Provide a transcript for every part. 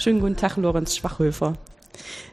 Schönen guten Tag, Lorenz Schwachhöfer.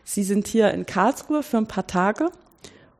Sie sind hier in Karlsruhe für ein paar Tage.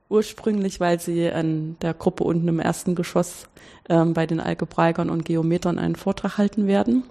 Ursprünglich, weil Sie in der Gruppe unten im ersten Geschoss ähm, bei den Algebraikern und Geometern einen Vortrag halten werden.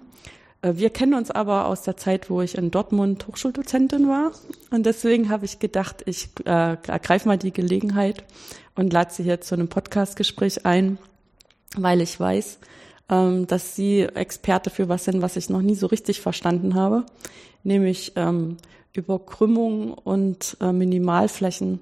Äh, wir kennen uns aber aus der Zeit, wo ich in Dortmund Hochschuldozentin war. Und deswegen habe ich gedacht, ich äh, ergreife mal die Gelegenheit und lade Sie hier zu einem Podcastgespräch ein, weil ich weiß, ähm, dass Sie Experte für was sind, was ich noch nie so richtig verstanden habe, nämlich ähm, über Krümmung und äh, Minimalflächen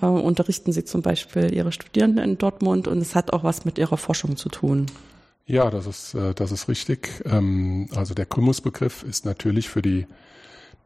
äh, unterrichten Sie zum Beispiel Ihre Studierenden in Dortmund und es hat auch was mit Ihrer Forschung zu tun. Ja, das ist, äh, das ist richtig. Ähm, also der Krümmungsbegriff ist natürlich für die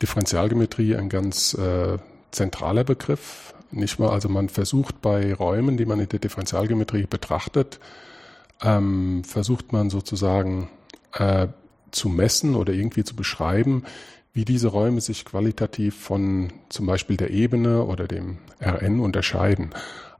Differentialgeometrie ein ganz äh, zentraler Begriff. Nicht mal, also man versucht bei Räumen, die man in der Differentialgeometrie betrachtet, ähm, versucht man sozusagen äh, zu messen oder irgendwie zu beschreiben, wie diese Räume sich qualitativ von zum Beispiel der Ebene oder dem RN unterscheiden.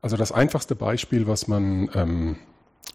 Also das einfachste Beispiel, was man ähm,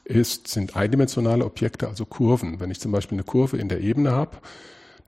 ist, sind eindimensionale Objekte, also Kurven. Wenn ich zum Beispiel eine Kurve in der Ebene habe,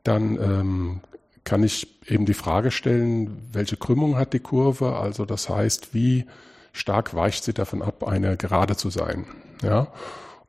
dann ähm, kann ich eben die Frage stellen, welche Krümmung hat die Kurve? Also das heißt, wie stark weicht sie davon ab, eine Gerade zu sein? Ja.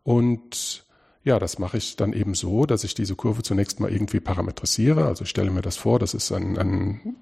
Und ja, das mache ich dann eben so, dass ich diese Kurve zunächst mal irgendwie parametrisiere. Also ich stelle mir das vor, das ist ein, ein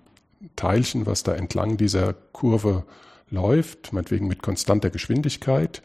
Teilchen, was da entlang dieser Kurve läuft, meinetwegen mit konstanter Geschwindigkeit,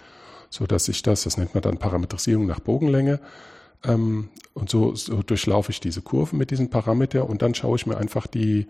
so dass ich das, das nennt man dann Parametrisierung nach Bogenlänge, ähm, und so, so durchlaufe ich diese Kurve mit diesem Parameter und dann schaue ich mir einfach die,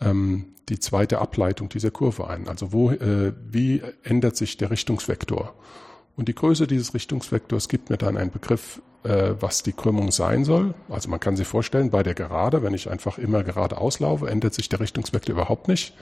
ähm, die zweite Ableitung dieser Kurve ein. Also wo, äh, wie ändert sich der Richtungsvektor? Und die Größe dieses Richtungsvektors gibt mir dann einen Begriff, äh, was die Krümmung sein soll. Also man kann sich vorstellen, bei der Gerade, wenn ich einfach immer gerade auslaufe, ändert sich der Richtungsvektor überhaupt nicht.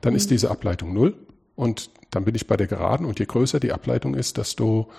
Dann mhm. ist diese Ableitung null und dann bin ich bei der Geraden und je größer die Ableitung ist, desto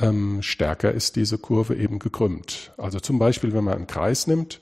ähm, stärker ist diese Kurve eben gekrümmt. Also zum Beispiel, wenn man einen Kreis nimmt,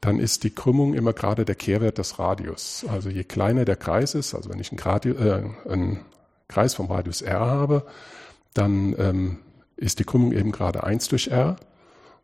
dann ist die Krümmung immer gerade der Kehrwert des Radius. Also je kleiner der Kreis ist, also wenn ich einen, Gradi äh, einen Kreis vom Radius r habe, dann ähm, ist die Krümmung eben gerade 1 durch r.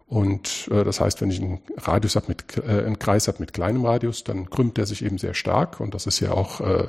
Und äh, das heißt, wenn ich einen Radius habe mit äh, einen Kreis habe mit kleinem Radius, dann krümmt der sich eben sehr stark. Und das ist ja auch äh,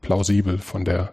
plausibel von der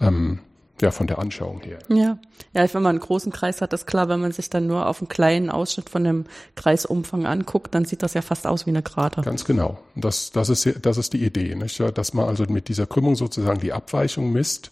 ähm, ja, von der Anschauung her. Ja. Ja, wenn man einen großen Kreis hat, ist klar, wenn man sich dann nur auf einen kleinen Ausschnitt von dem Kreisumfang anguckt, dann sieht das ja fast aus wie eine Gerade. Ganz genau. Das, das, ist, das ist die Idee, nicht? dass man also mit dieser Krümmung sozusagen die Abweichung misst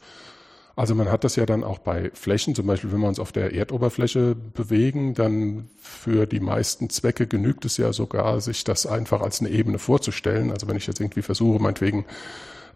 also man hat das ja dann auch bei Flächen, zum Beispiel wenn wir uns auf der Erdoberfläche bewegen, dann für die meisten Zwecke genügt es ja sogar, sich das einfach als eine Ebene vorzustellen. Also wenn ich jetzt irgendwie versuche, meinetwegen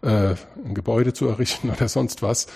äh, ein Gebäude zu errichten oder sonst was,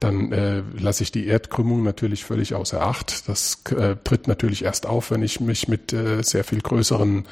dann äh, lasse ich die Erdkrümmung natürlich völlig außer Acht. Das äh, tritt natürlich erst auf, wenn ich mich mit äh, sehr viel größeren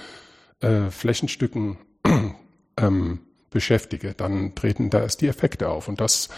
äh, Flächenstücken ähm, beschäftige. Dann treten da erst die Effekte auf. Und das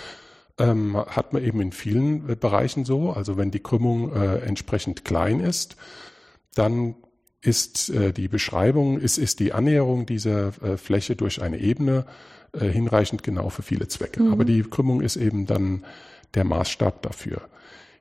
ähm, hat man eben in vielen äh, Bereichen so. Also wenn die Krümmung äh, entsprechend klein ist, dann ist äh, die Beschreibung, ist, ist die Annäherung dieser äh, Fläche durch eine Ebene äh, hinreichend genau für viele Zwecke. Mhm. Aber die Krümmung ist eben dann der Maßstab dafür.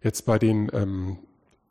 Jetzt bei den ähm,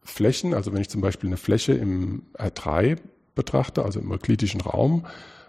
Flächen, also wenn ich zum Beispiel eine Fläche im R3 betrachte, also im euklidischen Raum,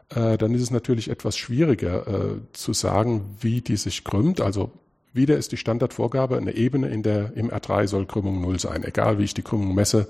äh, dann ist es natürlich etwas schwieriger äh, zu sagen, wie die sich krümmt. Also wieder ist die Standardvorgabe, eine Ebene in der, im R3 soll Krümmung null sein. Egal wie ich die Krümmung messe,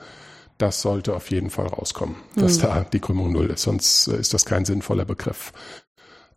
das sollte auf jeden Fall rauskommen, dass mhm. da die Krümmung null ist. Sonst äh, ist das kein sinnvoller Begriff.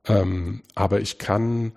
Ähm, aber ich kann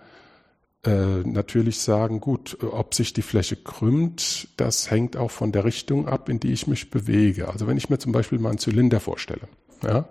äh, natürlich sagen, gut, ob sich die Fläche krümmt, das hängt auch von der Richtung ab, in die ich mich bewege. Also wenn ich mir zum Beispiel mal einen Zylinder vorstelle, ja,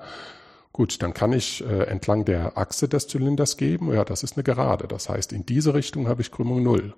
Gut, dann kann ich äh, entlang der Achse des Zylinders geben. Ja, das ist eine Gerade. Das heißt, in diese Richtung habe ich Krümmung null.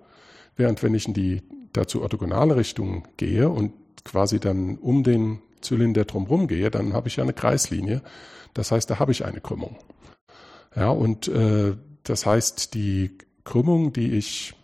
Während wenn ich in die dazu orthogonale Richtung gehe und quasi dann um den Zylinder drumherum gehe, dann habe ich ja eine Kreislinie. Das heißt, da habe ich eine Krümmung. Ja, und äh, das heißt, die Krümmung, die ich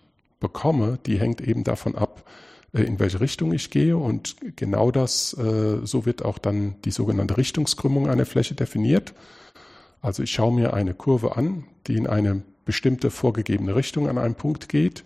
bekomme, die hängt eben davon ab, in welche Richtung ich gehe. Und genau das, äh, so wird auch dann die sogenannte Richtungskrümmung einer Fläche definiert. Also ich schaue mir eine Kurve an, die in eine bestimmte vorgegebene Richtung an einem Punkt geht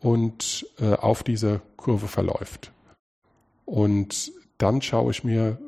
und äh, auf dieser Kurve verläuft. Und dann schaue ich mir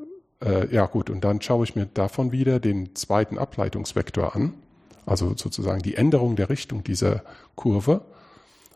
äh, ja gut, und dann schaue ich mir davon wieder den zweiten Ableitungsvektor an, also sozusagen die Änderung der Richtung dieser Kurve.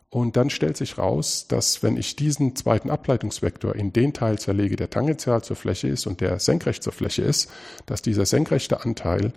Und dann stellt sich raus, dass wenn ich diesen zweiten Ableitungsvektor in den Teil zerlege, der tangential zur Fläche ist und der senkrecht zur Fläche ist, dass dieser senkrechte Anteil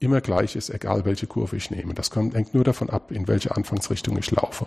immer gleich ist, egal welche Kurve ich nehme. Das kommt, hängt nur davon ab, in welche Anfangsrichtung ich laufe.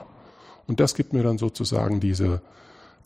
Und das gibt mir dann sozusagen diese,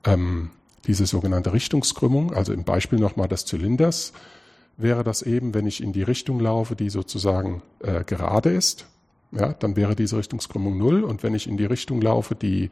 ähm, diese sogenannte Richtungskrümmung. Also im Beispiel nochmal des Zylinders wäre das eben, wenn ich in die Richtung laufe, die sozusagen äh, gerade ist, ja, dann wäre diese Richtungskrümmung null. Und wenn ich in die Richtung laufe, die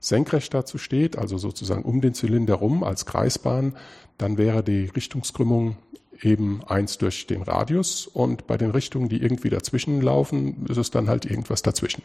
senkrecht dazu steht, also sozusagen um den Zylinder rum als Kreisbahn, dann wäre die Richtungskrümmung eben eins durch den Radius und bei den Richtungen, die irgendwie dazwischen laufen, ist es dann halt irgendwas dazwischen.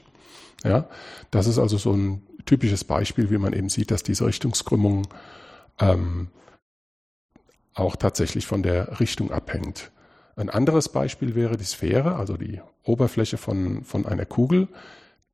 Ja, das ist also so ein typisches Beispiel, wie man eben sieht, dass diese Richtungskrümmung ähm, auch tatsächlich von der Richtung abhängt. Ein anderes Beispiel wäre die Sphäre, also die Oberfläche von, von einer Kugel.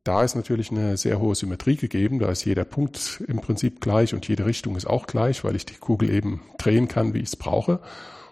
Da ist natürlich eine sehr hohe Symmetrie gegeben. Da ist jeder Punkt im Prinzip gleich und jede Richtung ist auch gleich, weil ich die Kugel eben drehen kann, wie ich es brauche.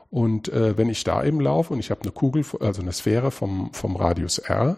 Und äh, wenn ich da eben laufe und ich habe eine Kugel, also eine Sphäre vom, vom Radius r,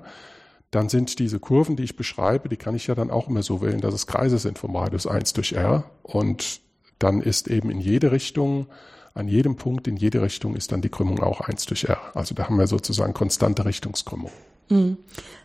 dann sind diese Kurven, die ich beschreibe, die kann ich ja dann auch immer so wählen, dass es Kreise sind vom Radius 1 durch r. Und dann ist eben in jede Richtung an jedem Punkt in jede Richtung ist dann die Krümmung auch 1 durch r. Also da haben wir sozusagen konstante Richtungskrümmung. Mhm.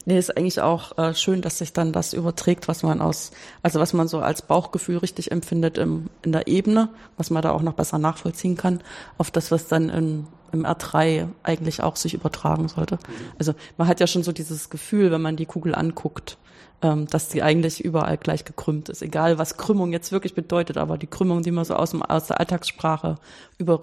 Nee, ist eigentlich auch äh, schön, dass sich dann das überträgt, was man aus, also was man so als Bauchgefühl richtig empfindet im, in der Ebene, was man da auch noch besser nachvollziehen kann, auf das, was dann in, im R3 eigentlich auch sich übertragen sollte. Also man hat ja schon so dieses Gefühl, wenn man die Kugel anguckt, dass sie eigentlich überall gleich gekrümmt ist. Egal, was Krümmung jetzt wirklich bedeutet, aber die Krümmung, die man so aus, dem, aus der Alltagssprache über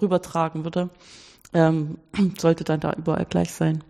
rübertragen würde, ähm, sollte dann da überall gleich sein.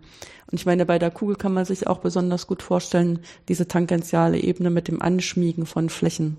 Und ich meine, bei der Kugel kann man sich auch besonders gut vorstellen, diese tangentiale Ebene mit dem Anschmiegen von Flächen.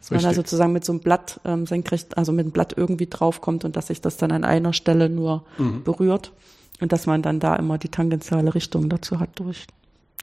Dass Richtig. man da sozusagen mit so einem Blatt ähm, senkrecht, also mit einem Blatt irgendwie draufkommt und dass sich das dann an einer Stelle nur mhm. berührt und dass man dann da immer die tangentiale Richtung dazu hat durch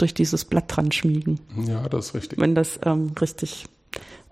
durch dieses Blatt dran schmiegen. Ja, das ist richtig. Wenn das ähm, richtig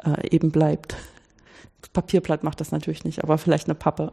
äh, eben bleibt. Das Papierblatt macht das natürlich nicht, aber vielleicht eine Pappe.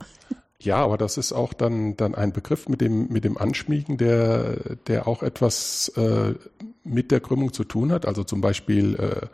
Ja, aber das ist auch dann, dann ein Begriff mit dem, mit dem Anschmiegen, der, der auch etwas äh, mit der Krümmung zu tun hat. Also zum Beispiel, äh,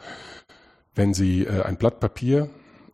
wenn Sie äh, ein Blatt Papier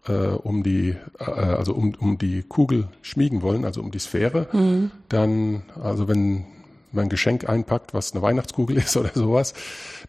äh, um die, äh, also um, um die Kugel schmiegen wollen, also um die Sphäre, mhm. dann, also wenn man ein Geschenk einpackt, was eine Weihnachtskugel ist oder sowas,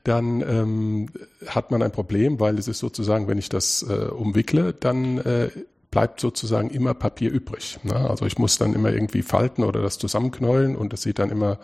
dann ähm, hat man ein Problem, weil es ist sozusagen, wenn ich das äh, umwickle, dann äh, bleibt sozusagen immer Papier übrig. Ne? Also ich muss dann immer irgendwie falten oder das zusammenknäulen und das sieht dann immer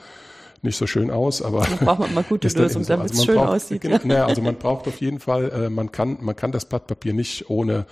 nicht so schön aus, aber da braucht man mal gute Lösung, so. damit also es schön braucht, aussieht. Genau, naja, also man braucht auf jeden Fall, äh, man kann man kann das Blatt Papier nicht ohne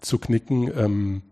zu knicken ähm,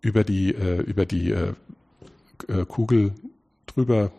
über die äh, über die äh, äh Kugel drüber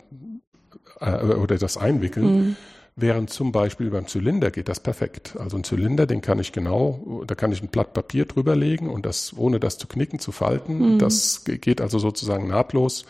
äh, oder das einwickeln. Mhm. Während zum Beispiel beim Zylinder geht das perfekt. Also ein Zylinder, den kann ich genau, da kann ich ein Blatt Papier drüber legen und das, ohne das zu knicken, zu falten, mhm. das geht also sozusagen nahtlos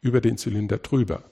über den Zylinder drüber.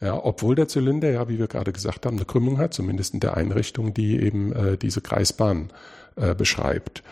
Ja, obwohl der Zylinder ja, wie wir gerade gesagt haben, eine Krümmung hat, zumindest in der Einrichtung, die eben äh, diese Kreisbahn äh, beschreibt.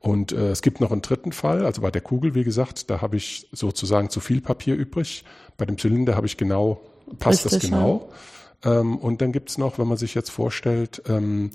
Und äh, es gibt noch einen dritten Fall, also bei der Kugel, wie gesagt, da habe ich sozusagen zu viel Papier übrig. Bei dem Zylinder habe ich genau passt Richtig, das genau. Ja. Ähm, und dann gibt's noch, wenn man sich jetzt vorstellt, ähm,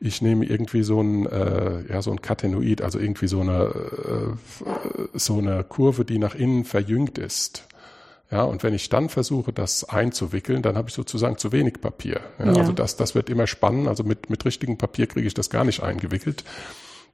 ich nehme irgendwie so ein, äh, ja, so ein Katenoid, also irgendwie so eine, äh, so eine Kurve, die nach innen verjüngt ist. Ja, und wenn ich dann versuche, das einzuwickeln, dann habe ich sozusagen zu wenig Papier. Ja, ja. Also das, das wird immer spannend. Also mit, mit richtigem Papier kriege ich das gar nicht eingewickelt.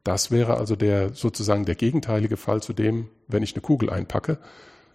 Das wäre also der sozusagen der gegenteilige Fall zu dem, wenn ich eine Kugel einpacke.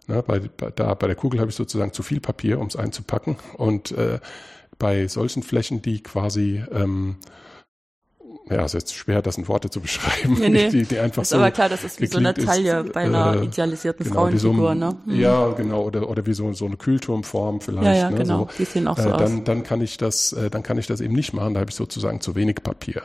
Ne, bei, bei, da, bei der Kugel habe ich sozusagen zu viel Papier, um es einzupacken. Und äh, bei solchen Flächen, die quasi ähm, ja, es ist jetzt schwer, das in Worte zu beschreiben. Nee, nee. Die, die einfach ist so aber klar, das ist wie so eine Taille ist, bei einer äh, idealisierten genau, Frauenfigur, so ne? Mhm. Ja, genau, oder, oder wie so, so eine Kühlturmform vielleicht. Ja, ja, ne? genau, so, die sehen auch so äh, aus. Dann, dann kann ich das, äh, dann kann ich das eben nicht machen, da habe ich sozusagen zu wenig Papier.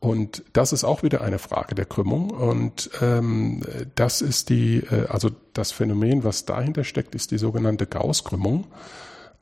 Und das ist auch wieder eine Frage der Krümmung. Und ähm, das ist die, äh, also das Phänomen, was dahinter steckt, ist die sogenannte Gauss-Krümmung.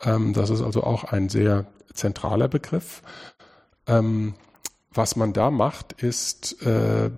Ähm, das ist also auch ein sehr zentraler Begriff. Ähm, was man da macht, ist, äh,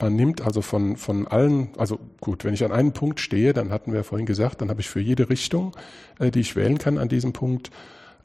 Man nimmt also von, von allen, also gut, wenn ich an einem Punkt stehe, dann hatten wir vorhin gesagt, dann habe ich für jede Richtung, äh, die ich wählen kann an diesem Punkt,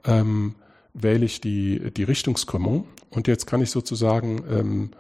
ähm, wähle ich die, die Richtungskrümmung. Und jetzt kann ich sozusagen ähm,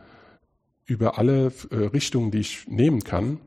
über alle äh, Richtungen, die ich nehmen kann,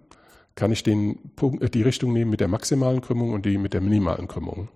kann ich den Punkt, äh, die Richtung nehmen mit der maximalen Krümmung und die mit der minimalen Krümmung.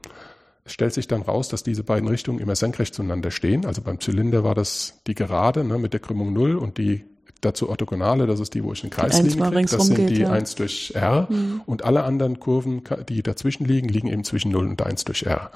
Es stellt sich dann raus, dass diese beiden Richtungen immer senkrecht zueinander stehen. Also beim Zylinder war das die gerade ne, mit der Krümmung 0 und die dazu orthogonale, das ist die, wo ich einen Kreis liegen kriege. Das sind die ja. 1 durch R. Mhm. Und alle anderen Kurven, die dazwischen liegen, liegen eben zwischen 0 und 1 durch R.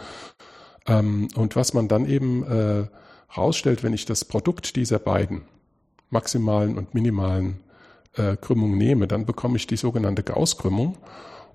Ähm, und was man dann eben äh, rausstellt, wenn ich das Produkt dieser beiden maximalen und minimalen äh, Krümmungen nehme, dann bekomme ich die sogenannte Gauss-Krümmung.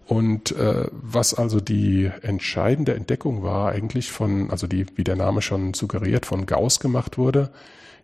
Und äh, was also die entscheidende Entdeckung war eigentlich von, also die, wie der Name schon suggeriert, von Gauss gemacht wurde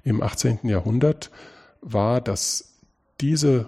im 18. Jahrhundert, war, dass diese,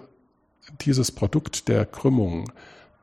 dieses Produkt der Krümmung,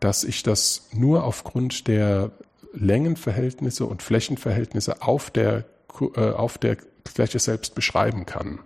dass ich das nur aufgrund der Längenverhältnisse und Flächenverhältnisse auf der, äh, auf der Fläche selbst beschreiben kann.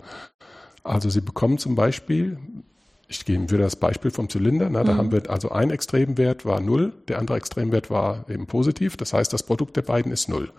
Also Sie bekommen zum Beispiel ich gebe wieder das Beispiel vom Zylinder. Na, da mhm. haben wir also ein Extremwert war null, der andere Extremwert war eben positiv. Das heißt, das Produkt der beiden ist null.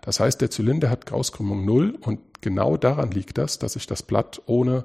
Das heißt, der Zylinder hat Gaußkrümmung null und genau daran liegt das, dass ich das Blatt ohne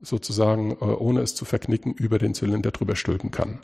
sozusagen, äh, ohne es zu verknicken, über den Zylinder drüber stülpen kann.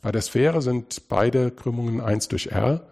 Bei der Sphäre sind beide Krümmungen eins durch R.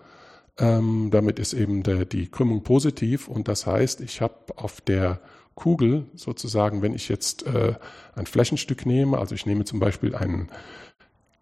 Ähm, damit ist eben der, die Krümmung positiv und das heißt, ich habe auf der Kugel sozusagen, wenn ich jetzt äh, ein Flächenstück nehme, also ich nehme zum Beispiel einen,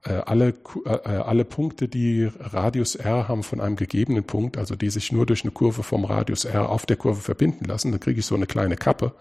äh, alle, äh, alle Punkte, die Radius r haben von einem gegebenen Punkt, also die sich nur durch eine Kurve vom Radius r auf der Kurve verbinden lassen, dann kriege ich so eine kleine Kappe.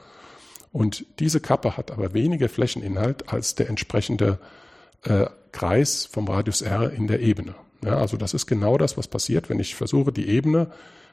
Und diese Kappe hat aber weniger Flächeninhalt als der entsprechende äh, Kreis vom Radius r in der Ebene. Ja, also das ist genau das, was passiert, wenn ich versuche, die Ebene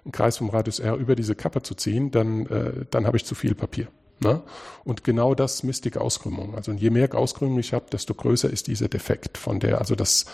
einen Kreis vom Radius r über diese Kappe zu ziehen, dann, äh, dann habe ich zu viel Papier. Ne? Und genau das misst die Gaußkrümmung. Also je mehr Gaußkrümmung ich habe, desto größer ist dieser Defekt von der, also das,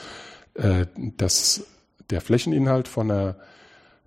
äh, das, der Flächeninhalt von einer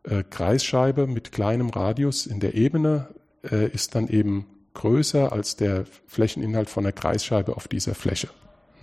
äh, Kreisscheibe mit kleinem Radius in der Ebene äh, ist dann eben größer als der Flächeninhalt von einer Kreisscheibe auf dieser Fläche.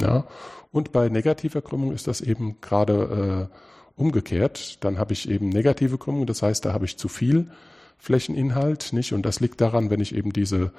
Ja? Und bei negativer Krümmung ist das eben gerade äh, umgekehrt. Dann habe ich eben negative Krümmung, das heißt, da habe ich zu viel Flächeninhalt, nicht? Und das liegt daran, wenn ich eben diese,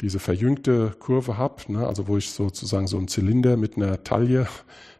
diese verjüngte Kurve habe, ne? also wo ich sozusagen so einen Zylinder mit einer Taille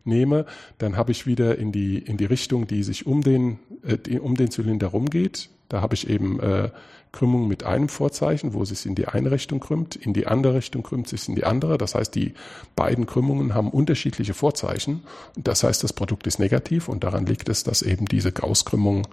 nehme, dann habe ich wieder in die, in die Richtung, die sich um den, äh, um den Zylinder rumgeht. Da habe ich eben äh, Krümmung mit einem Vorzeichen, wo es sich in die eine Richtung krümmt, in die andere Richtung krümmt es sich in die andere. Das heißt, die beiden Krümmungen haben unterschiedliche Vorzeichen. Das heißt, das Produkt ist negativ und daran liegt es, dass eben diese Gaußkrümmung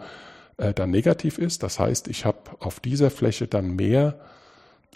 äh, dann negativ ist. Das heißt, ich habe auf dieser Fläche dann mehr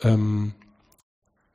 ähm,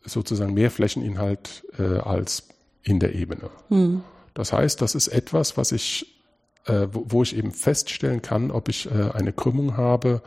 sozusagen mehr Flächeninhalt äh, als in der Ebene. Hm. Das heißt, das ist etwas, was ich, äh, wo, wo, ich eben feststellen kann, ob ich äh, eine Krümmung habe,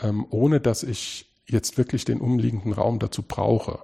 ähm, ohne dass ich jetzt wirklich den umliegenden Raum dazu brauche.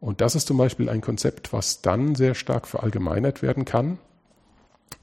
Und das ist zum Beispiel ein Konzept, was dann sehr stark verallgemeinert werden kann.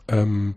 Ähm,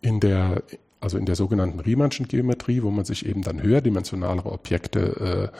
in der, also in der sogenannten Riemannschen Geometrie, wo man sich eben dann höherdimensionalere Objekte äh,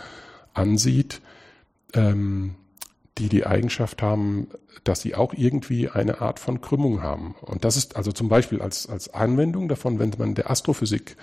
ansieht, ähm, die die Eigenschaft haben, dass sie auch irgendwie eine Art von Krümmung haben. Und das ist also zum Beispiel als, als Anwendung davon, wenn man der Astrophysik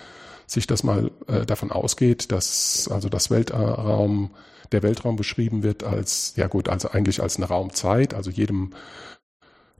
sich das mal äh, davon ausgeht, dass also das Weltraum, der Weltraum beschrieben wird als, ja gut, also eigentlich als eine Raumzeit, also jedem,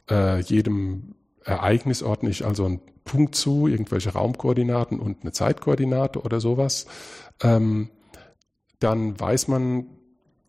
äh, jedem Ereignis ordne ich also einen Punkt zu, irgendwelche Raumkoordinaten und eine Zeitkoordinate oder sowas, ähm, dann weiß man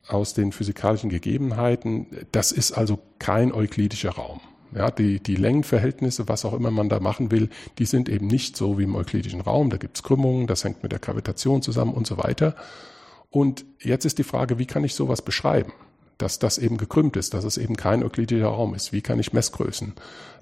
aus den physikalischen Gegebenheiten, das ist also kein euklidischer Raum. Ja, die, die Längenverhältnisse, was auch immer man da machen will, die sind eben nicht so wie im euklidischen Raum. Da gibt's Krümmungen, das hängt mit der Gravitation zusammen und so weiter. Und jetzt ist die Frage, wie kann ich sowas beschreiben? Dass das eben gekrümmt ist, dass es eben kein euklidischer Raum ist. Wie kann ich Messgrößen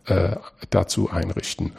äh, dazu einrichten?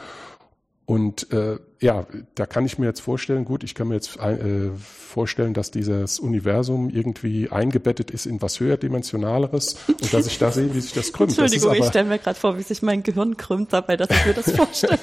Und äh, ja, da kann ich mir jetzt vorstellen, gut, ich kann mir jetzt äh, vorstellen, dass dieses Universum irgendwie eingebettet ist in was höherdimensionaleres und dass ich da sehe, wie sich das krümmt. Entschuldigung, das ich stelle mir gerade vor, wie sich mein Gehirn krümmt dabei, dass ich mir das vorstelle.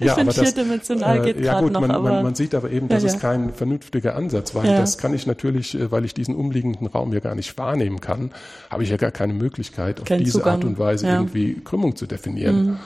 ich ja, finde, das, vierdimensional äh, geht ja, gerade gut, noch, man, aber man, man sieht aber eben, das Ja, ist ja. kein vernünftiger Ansatz, weil Ja. das kann ich natürlich, äh, weil ich diesen umliegenden Raum ja gar nicht wahrnehmen kann, habe ich ja gar keine Möglichkeit, auf Kein diese Zugang. Art und Weise. Mhm. irgendwie Krümmung zu definieren.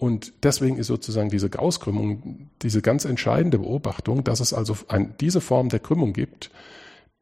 Und deswegen ist sozusagen diese Gaußkrümmung diese ganz entscheidende Beobachtung, dass es also ein, diese Form der Krümmung gibt,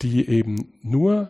die eben nur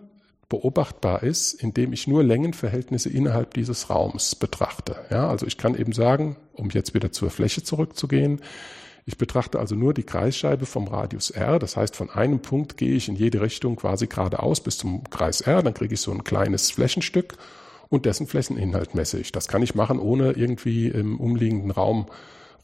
beobachtbar ist, indem ich nur Längenverhältnisse innerhalb dieses Raums betrachte. Ja, also ich kann eben sagen, um jetzt wieder zur Fläche zurückzugehen, ich betrachte also nur die Kreisscheibe vom Radius r. Das heißt, von einem Punkt gehe ich in jede Richtung quasi geradeaus bis zum Kreis r. Dann kriege ich so ein kleines Flächenstück und dessen Flächeninhalt messe ich. Das kann ich machen, ohne irgendwie im umliegenden Raum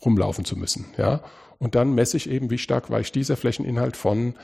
rumlaufen zu müssen. Ja? Und dann messe ich eben, wie stark weicht dieser Flächeninhalt von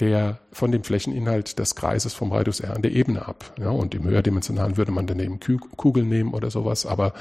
der, von dem Flächeninhalt des Kreises vom Radius r an der Ebene ab. Ja? Und im höherdimensionalen würde man daneben Kugeln nehmen oder sowas. Aber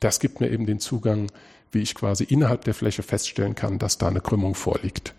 das gibt mir eben den Zugang, wie ich quasi innerhalb der Fläche feststellen kann, dass da eine Krümmung vorliegt.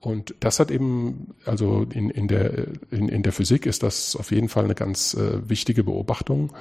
Und das hat eben, also in, in, der, in, in der Physik ist das auf jeden Fall eine ganz äh, wichtige Beobachtung.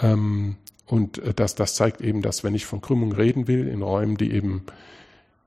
Ähm, und äh, das, das zeigt eben, dass wenn ich von Krümmung reden will, in Räumen, die eben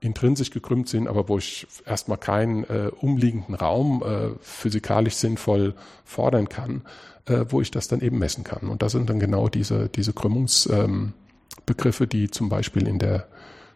intrinsisch gekrümmt sind, aber wo ich erstmal keinen äh, umliegenden Raum äh, physikalisch sinnvoll fordern kann, äh, wo ich das dann eben messen kann. Und das sind dann genau diese, diese Krümmungsbegriffe, ähm, die zum Beispiel in der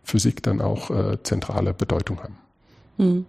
Physik dann auch äh, zentrale Bedeutung haben. Hm.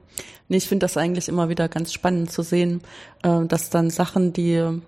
Nee, ich finde das eigentlich immer wieder ganz spannend zu sehen, äh, dass dann Sachen, die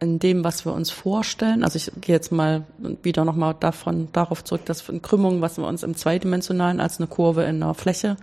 in dem, was wir uns vorstellen, also ich gehe jetzt mal wieder nochmal davon, darauf zurück, dass in Krümmung, was wir uns im Zweidimensionalen als eine Kurve in einer Fläche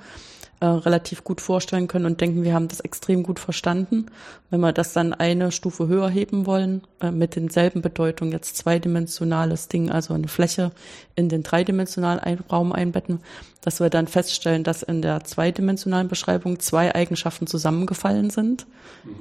äh, relativ gut vorstellen können und denken, wir haben das extrem gut verstanden. Wenn wir das dann eine Stufe höher heben wollen, äh, mit denselben Bedeutungen, jetzt zweidimensionales Ding, also eine Fläche in den dreidimensionalen Raum einbetten, dass wir dann feststellen, dass in der zweidimensionalen Beschreibung zwei Eigenschaften zusammengefallen sind,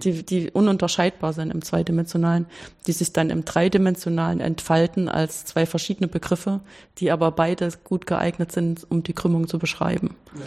die, die ununterscheidbar sind im zweidimensionalen, die sich dann im dreidimensionalen entfalten als zwei verschiedene Begriffe, die aber beide gut geeignet sind, um die Krümmung zu beschreiben. Ja,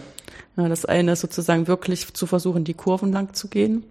das eine ist sozusagen wirklich zu versuchen, die Kurven lang zu gehen.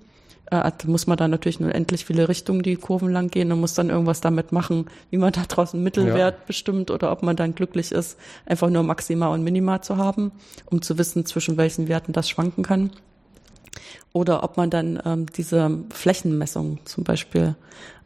Äh, da muss man dann natürlich nur endlich viele Richtungen die Kurven lang gehen und muss dann irgendwas damit machen, wie man da draußen Mittelwert Ja. bestimmt oder ob man dann glücklich ist, einfach nur Maxima und Minima zu haben, um zu wissen, zwischen welchen Werten das schwanken kann. Oder ob man dann ähm, diese Flächenmessung zum Beispiel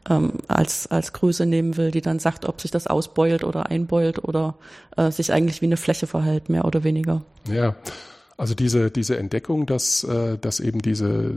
ähm, als, als Größe nehmen will, die dann sagt, ob sich das ausbeult oder einbeult oder äh, sich eigentlich wie eine Fläche verhält, mehr oder weniger. Ja, also diese, diese Entdeckung, dass, äh, dass eben diese,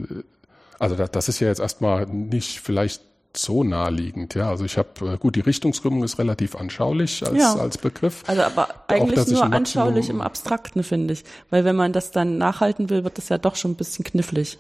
also das, das ist ja jetzt erstmal nicht vielleicht so naheliegend, ja. Also ich habe, äh, gut, die Richtungskrümmung ist relativ anschaulich als, Ja. als Begriff. Also aber eigentlich ich nur anschaulich im Abstrakten, finde ich. Weil wenn man das dann nachhalten will, wird das ja doch schon ein bisschen knifflig.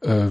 Äh,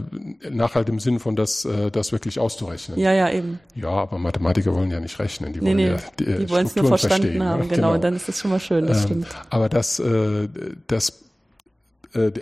nachhalt im Sinne von das, äh, das wirklich auszurechnen. Ja, ja, eben. Ja, aber Mathematiker wollen ja nicht rechnen, die Nee, wollen nee, ja die, äh, die wollen es nur verstanden verstehen, haben, genau. Und dann ist das schon mal schön, das Ähm, stimmt. Aber das, äh, das,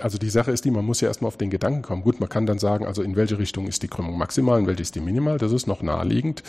also die Sache ist die, man muss ja erstmal auf den Gedanken kommen. Gut, man kann dann sagen, also in welche Richtung ist die Krümmung maximal, in welche ist die minimal, das ist noch naheliegend.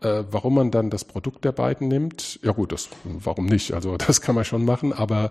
Äh, warum man dann das Produkt der beiden nimmt, ja gut, das, warum nicht? Also das kann man schon machen, aber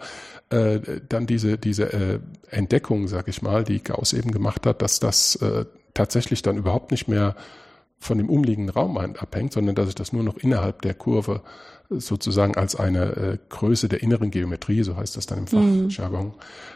äh, dann diese, diese äh, Entdeckung, sag ich mal, die Gauss eben gemacht hat, dass das äh, tatsächlich dann überhaupt nicht mehr von dem umliegenden Raum abhängt, sondern dass ich das nur noch innerhalb der Kurve sozusagen als eine äh, Größe der inneren Geometrie, so heißt das dann im Fachjargon,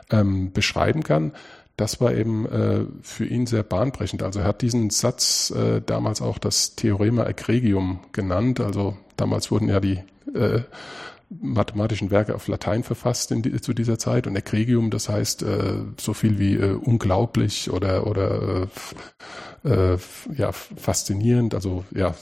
ähm, beschreiben kann. Das war eben äh, für ihn sehr bahnbrechend. Also er hat diesen Satz äh, damals auch das Theorema Egregium genannt. Also damals wurden ja die äh, mathematischen Werke auf Latein verfasst in die, zu dieser Zeit und Egregium, das heißt äh, so viel wie äh, unglaublich oder oder äh, äh, ja faszinierend, also ja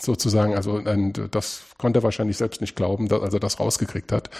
sozusagen, also das konnte er wahrscheinlich selbst nicht glauben, dass, als er das rausgekriegt hat.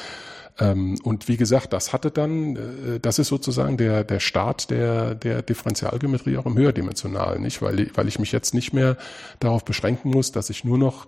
Ähm, und wie gesagt, das hatte dann, äh, das ist sozusagen der der Start der der Differentialgeometrie auch im höherdimensionalen, nicht, weil weil ich mich jetzt nicht mehr darauf beschränken muss, dass ich nur noch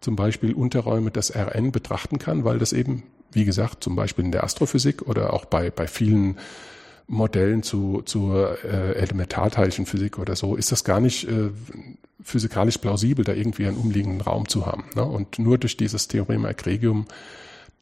zum Beispiel Unterräume des RN betrachten kann, weil das eben, wie gesagt, zum Beispiel in der Astrophysik oder auch bei, bei vielen Modellen zu, zur äh, Elementarteilchenphysik oder so, ist das gar nicht äh, physikalisch plausibel, da irgendwie einen umliegenden Raum zu haben. Ne? Und nur durch dieses Theorem Egregium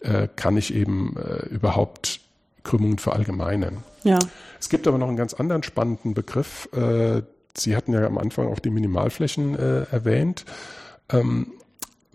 äh, kann ich eben äh, überhaupt Krümmungen verallgemeinern. Ja. Es gibt aber noch einen ganz anderen spannenden Begriff. Äh, Sie hatten ja am Anfang auch die Minimalflächen äh, erwähnt. Ähm,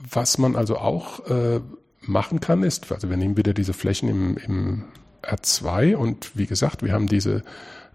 was man also auch äh, machen kann, ist, also wir nehmen wieder diese Flächen im, im R2 und wie gesagt, wir haben diese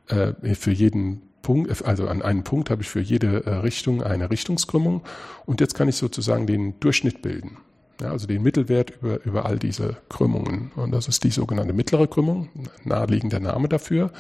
äh, für jeden Punkt, also an einem Punkt habe ich für jede äh, Richtung eine Richtungskrümmung und jetzt kann ich sozusagen den Durchschnitt bilden. Ja, also den Mittelwert über, über all diese Krümmungen. Und das ist die sogenannte mittlere Krümmung, naheliegender Name dafür.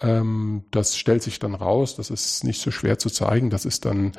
Ähm, das stellt sich dann raus, das ist nicht so schwer zu zeigen, das ist dann äh,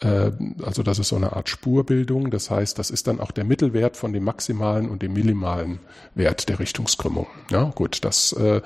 also das ist so eine Art Spurbildung. Das heißt, das ist dann auch der Mittelwert von dem maximalen und dem minimalen Wert der Richtungskrümmung. Ja, gut, das äh,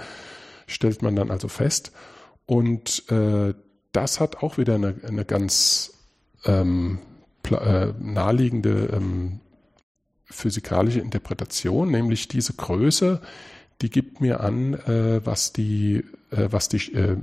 stellt man dann also fest. Und äh, das hat auch wieder eine, eine ganz ähm, äh, naheliegende ähm, physikalische Interpretation, nämlich diese Größe, die gibt mir an, äh, was die, äh, was die äh,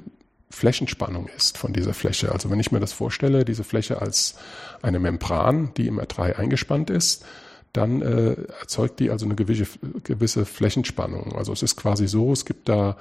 Flächenspannung ist von dieser Fläche. Also wenn ich mir das vorstelle, diese Fläche als eine Membran, die im R3 eingespannt ist, dann äh, erzeugt die also eine gewisse, gewisse Flächenspannung. Also es ist quasi so, es gibt da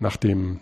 nach dem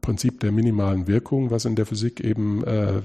Prinzip der minimalen Wirkung, was in der Physik eben äh,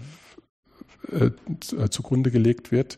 äh, zugrunde gelegt wird,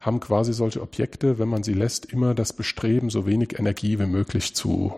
haben quasi solche Objekte, wenn man sie lässt, immer das Bestreben, so wenig Energie wie möglich zu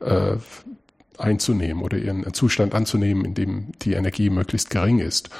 äh, einzunehmen oder ihren Zustand anzunehmen, in dem die Energie möglichst gering ist.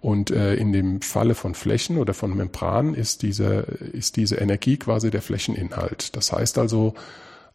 Und äh, in dem Falle von Flächen oder von Membranen ist diese, ist diese Energie quasi der Flächeninhalt. Das heißt also,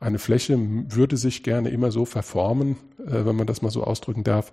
eine Fläche würde sich gerne immer so verformen, äh, wenn man das mal so ausdrücken darf,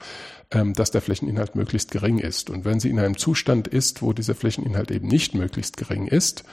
ähm, dass der Flächeninhalt möglichst gering ist. Und wenn sie in einem Zustand ist, wo dieser Flächeninhalt eben nicht möglichst gering ist,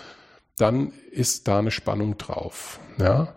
dann ist da eine Spannung drauf. Ja?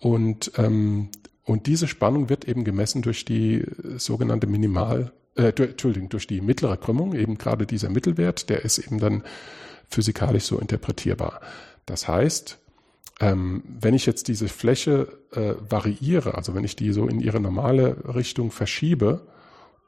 Und ähm, und diese Spannung wird eben gemessen durch die äh, sogenannte Minimal, äh, Entschuldigung, durch die mittlere Krümmung, eben gerade dieser Mittelwert, der ist eben dann physikalisch so interpretierbar. Das heißt, ähm, wenn ich jetzt diese Fläche äh, variiere, also wenn ich die so in ihre normale Richtung verschiebe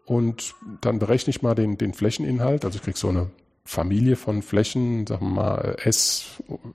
und dann berechne ich mal den, den Flächeninhalt, also ich kriege so eine Familie von Flächen, sagen wir mal S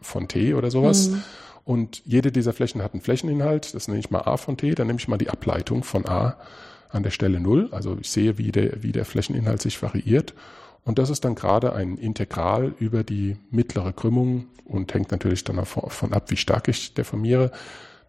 von T oder sowas. Mhm und jede dieser Flächen hat einen Flächeninhalt, das nenne ich mal a von t, dann nehme ich mal die Ableitung von a an der Stelle 0. Also ich sehe, wie der, wie der Flächeninhalt sich variiert. Und das ist dann gerade ein Integral über die mittlere Krümmung und hängt natürlich dann davon ab, wie stark ich deformiere.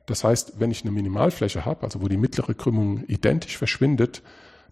Das heißt, wenn ich eine Minimalfläche habe, also wo die mittlere Krümmung identisch verschwindet,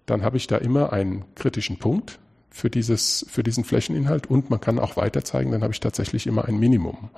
dann habe ich da immer einen kritischen Punkt für, dieses, für diesen Flächeninhalt und man kann auch weiter zeigen, dann habe ich tatsächlich immer ein Minimum.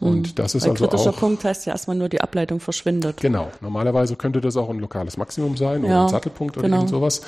Und hm. das ist Weil also kritischer auch, Punkt heißt ja erstmal nur, die Ableitung verschwindet. Genau. Normalerweise könnte das auch ein lokales Maximum sein oder ja, ein Sattelpunkt oder genau. irgend sowas.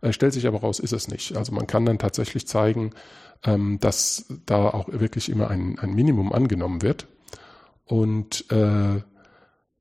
Äh, stellt sich aber raus, ist es nicht. Also man kann dann tatsächlich zeigen, ähm, dass da auch wirklich immer ein, ein Minimum angenommen wird. Und äh,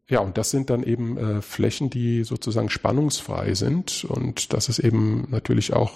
ja, und das sind dann eben äh, Flächen, die sozusagen spannungsfrei sind. Und das ist eben natürlich auch,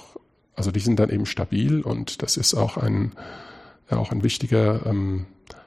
also die sind dann eben stabil und das ist auch ein, ja, auch ein wichtiger ähm, äh,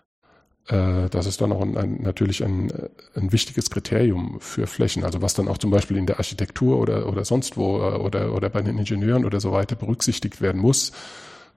das ist dann auch ein, ein, natürlich ein, ein wichtiges Kriterium für Flächen, also was dann auch zum Beispiel in der Architektur oder, oder sonst wo äh, oder, oder bei den Ingenieuren oder so weiter berücksichtigt werden muss.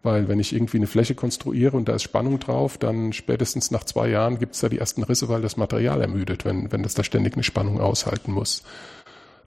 Weil wenn ich irgendwie eine Fläche konstruiere und da ist Spannung drauf, dann spätestens nach zwei Jahren gibt es da die ersten Risse, weil das Material ermüdet, wenn, wenn das da ständig eine Spannung aushalten muss.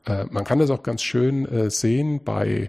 Äh, man kann das auch ganz schön äh, sehen bei,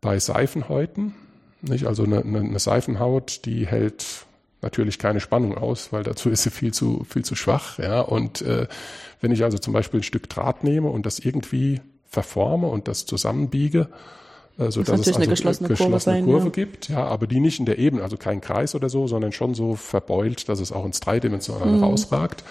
bei Seifenhäuten. Nicht? Also eine, eine Seifenhaut, die hält natürlich keine Spannung aus, weil dazu ist sie viel zu, viel zu schwach. Ja? Und äh, wenn ich also zum Beispiel ein Stück Draht nehme und das irgendwie verforme und das zusammenbiege, äh, so dass es also eine geschlossene, geschlossene Kurve, sein, Kurve ja. gibt, ja, aber die nicht in der Ebene, also kein Kreis oder so, sondern schon so verbeult, dass es auch ins Dreidimensionale mhm. rausragt.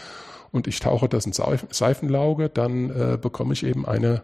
Und ich tauche das in Seifenlauge, dann äh, bekomme ich eben eine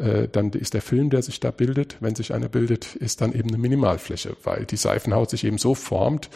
äh, dann ist der Film, der sich da bildet, wenn sich einer bildet, ist dann eben eine Minimalfläche, weil die Seifenhaut sich eben so formt,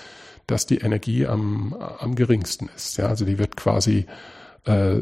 dass die Energie am, am geringsten ist. Ja, also die wird quasi äh,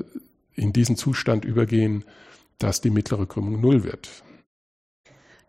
in diesen Zustand übergehen, dass die mittlere Krümmung null wird.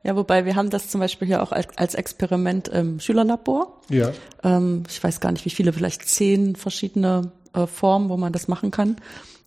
Ja, wobei wir haben das zum Beispiel hier auch als, Experiment im Schülerlabor. Ja. Ähm, ich weiß gar nicht, wie viele, vielleicht zehn verschiedene äh, Formen, wo man das machen kann.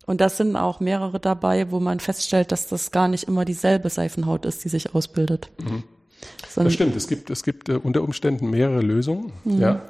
Und das sind auch mehrere dabei, wo man feststellt, dass das gar nicht immer dieselbe Seifenhaut ist, die sich ausbildet. Mhm. Das stimmt. Es gibt, es gibt äh, unter Umständen mehrere Lösungen. Mhm. Ja.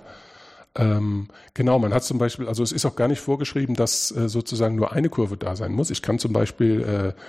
Ähm, genau, man hat zum Beispiel, also es ist auch gar nicht vorgeschrieben, dass äh, sozusagen nur eine Kurve da sein muss. Ich kann zum Beispiel äh,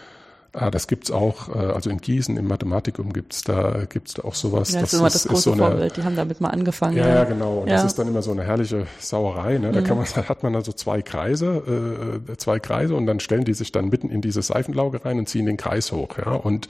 Ah, das gibt's auch, äh, also in Gießen im Mathematikum gibt's da gibt's da auch sowas. Ja, das, das ist immer das große so eine, Vorbild, die haben damit mal angefangen. Ja, ja genau. Und ja. das ist dann immer so eine herrliche Sauerei. Ne? Da mhm. kann man, da hat man also zwei Kreise, äh, zwei Kreise und dann stellen die sich dann mitten in diese Seifenlauge rein und ziehen den Kreis hoch. Ja? Und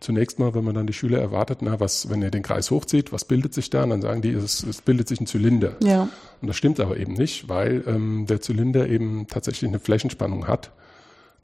zunächst mal, wenn man dann die Schüler erwartet, na, was, wenn er den Kreis hochzieht, was bildet sich da? Und dann sagen die, es, es bildet sich ein Zylinder. Ja. Und das stimmt aber eben nicht, weil ähm, der Zylinder eben tatsächlich eine Flächenspannung hat.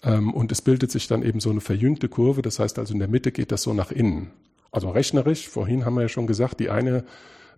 Ähm, und es bildet sich dann eben so eine verjüngte Kurve. Das heißt also in der Mitte geht das so nach innen. Also rechnerisch, vorhin haben wir ja schon gesagt, die eine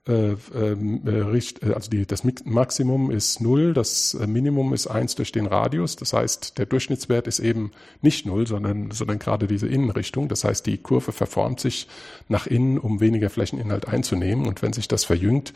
äh, ähm, äh, äh, also die, das Maximum ist null, das äh, Minimum ist eins durch den Radius. Das heißt, der Durchschnittswert ist eben nicht null, sondern, sondern gerade diese Innenrichtung. Das heißt, die Kurve verformt sich nach innen, um weniger Flächeninhalt einzunehmen. Und wenn sich das verjüngt,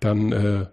dann, äh,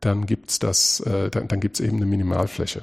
dann gibt's das, äh, dann, dann gibt's eben eine Minimalfläche.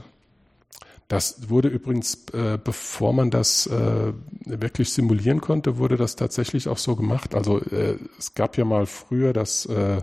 Das wurde übrigens, äh, bevor man das äh, wirklich simulieren konnte, wurde das tatsächlich auch so gemacht. Also äh, es gab ja mal früher das, äh,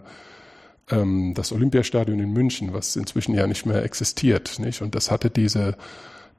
ähm, das Olympiastadion in München, was inzwischen ja nicht mehr existiert. Nicht? Und das hatte diese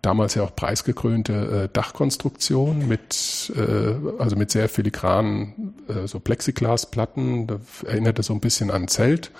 damals ja auch preisgekrönte äh, Dachkonstruktion mit, äh, also mit sehr filigranen äh, so Plexiglasplatten. Das erinnerte so ein bisschen an Zelt.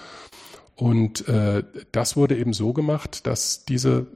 Und äh, das wurde eben so gemacht, dass diese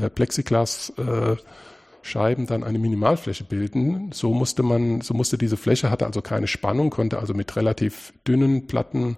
äh, Plexiglasscheiben dann eine Minimalfläche bilden. So musste man, so musste diese Fläche hatte also keine Spannung, konnte also mit relativ dünnen Platten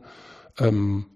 ähm,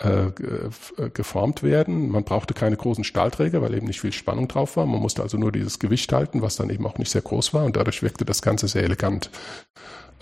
äh, äh, geformt werden. Man brauchte keine großen Stahlträger, weil eben nicht viel Spannung drauf war. Man musste also nur dieses Gewicht halten, was dann eben auch nicht sehr groß war und dadurch wirkte das Ganze sehr elegant.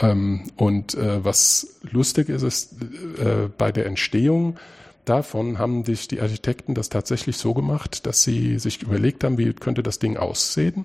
Ähm, und äh, was lustig ist, ist äh, bei der Entstehung davon haben sich die Architekten das tatsächlich so gemacht, dass sie sich überlegt haben, wie könnte das Ding aussehen,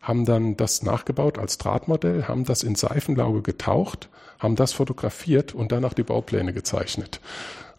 haben dann das nachgebaut als Drahtmodell, haben das in Seifenlauge getaucht, haben das fotografiert und danach die Baupläne gezeichnet.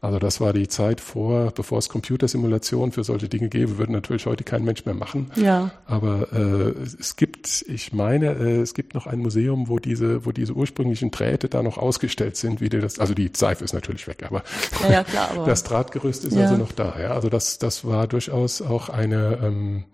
Also das war die Zeit vor, bevor es Computersimulationen für solche Dinge gäbe, würde natürlich heute kein Mensch mehr machen. Ja. Aber äh, es gibt, ich meine, äh, es gibt noch ein Museum, wo diese, wo diese ursprünglichen Drähte da noch ausgestellt sind, wie das, also die Seife ist natürlich weg, aber, ja, ja, klar, aber das Drahtgerüst ist ja. also noch da. Ja, also das, das war durchaus auch eine ähm,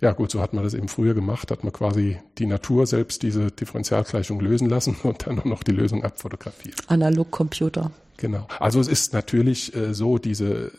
ja gut, so hat man das eben früher gemacht, hat man quasi die Natur selbst diese Differentialgleichung lösen lassen und dann noch die Lösung abfotografiert. Analogcomputer. Genau. Also es ist natürlich äh, so, diese,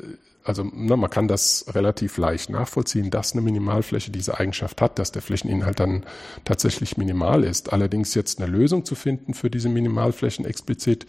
also na, man kann das relativ leicht nachvollziehen, dass eine Minimalfläche diese Eigenschaft hat, dass der Flächeninhalt dann tatsächlich minimal ist. Allerdings jetzt eine Lösung zu finden für diese Minimalflächen explizit,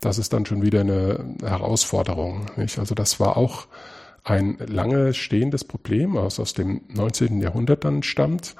das ist dann schon wieder eine Herausforderung. Nicht? Also das war auch ein lange stehendes Problem, was aus dem 19. Jahrhundert dann stammt.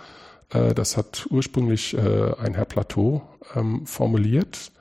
Äh, das hat ursprünglich äh, ein Herr Plateau ähm, formuliert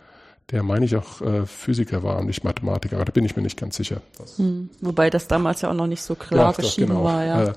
der meine ich auch äh, Physiker war und nicht Mathematiker, aber da bin ich mir nicht ganz sicher. Hm, wobei das damals ja auch noch nicht so klar ja, geschrieben genau. war, ja. Äh,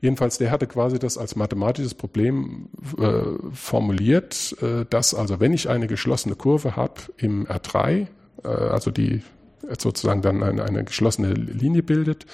jedenfalls, der hatte quasi das als mathematisches Problem äh, formuliert, äh, dass also wenn ich eine geschlossene Kurve habe im R3, äh, also die sozusagen dann eine, eine geschlossene Linie bildet,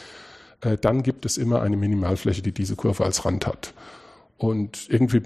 äh, dann gibt es immer eine Minimalfläche, die diese Kurve als Rand hat. Und irgendwie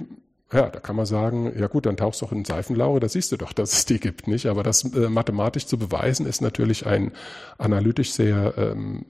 ja, da kann man sagen, ja gut, dann tauchst du doch in Seifenlaure, da siehst du doch, dass es die gibt, nicht? Aber das äh, mathematisch zu beweisen, ist natürlich ein analytisch sehr ähm,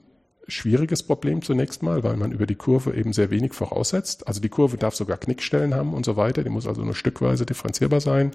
schwieriges Problem zunächst mal, weil man über die Kurve eben sehr wenig voraussetzt. Also die Kurve darf sogar Knickstellen haben und so weiter, die muss also nur stückweise differenzierbar sein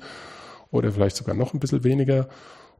oder vielleicht sogar noch ein bisschen weniger.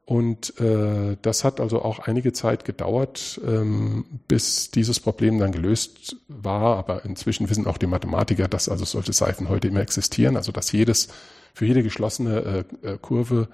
Und äh, das hat also auch einige Zeit gedauert, ähm, bis dieses Problem dann gelöst war. Aber inzwischen wissen auch die Mathematiker, dass also solche Seifen heute immer existieren. Also dass jedes für jede geschlossene äh, äh Kurve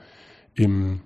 im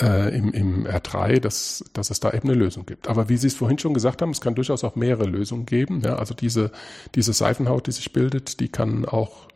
äh, im, im R3, dass, dass es da eben eine Lösung gibt. Aber wie Sie es vorhin schon gesagt haben, es kann durchaus auch mehrere Lösungen geben. Ja, also diese, diese Seifenhaut, die sich bildet, die kann auch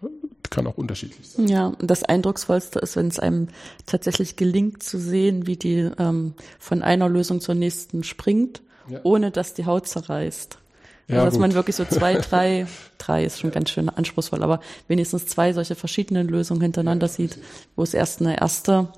kann auch unterschiedlich sein. Ja, und das Eindrucksvollste ist, wenn es einem tatsächlich gelingt zu sehen, wie die ähm, von einer Lösung zur nächsten springt, ja. ohne dass die Haut zerreißt. Ja, also, dass gut. man wirklich so zwei, drei, drei ist schon ganz schön anspruchsvoll, aber wenigstens zwei solche verschiedene Lösungen hintereinander sieht, wo es erst eine erste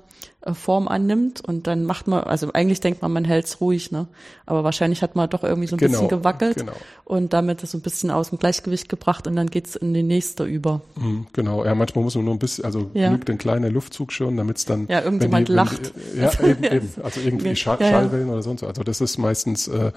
Form annimmt und dann macht man, also eigentlich denkt man, man hält's ruhig, ne? Aber wahrscheinlich hat man doch irgendwie so ein Genau, bisschen gewackelt genau. und damit das so ein bisschen aus dem Gleichgewicht gebracht und dann geht's in die nächste über. Mhm, Genau, ja, manchmal muss man nur ein bisschen, also Ja. genügt ein kleiner Luftzug schon, damit es dann. Ja, irgendjemand wenn lacht. Die, ja, eben, eben. Also irgendwie Schall, Ja, ja. Schallwellen oder sonst. Also das ist meistens, äh,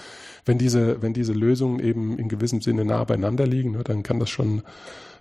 wenn diese, wenn diese Lösungen eben in gewissem Sinne nah beieinander liegen, ne, dann kann das schon,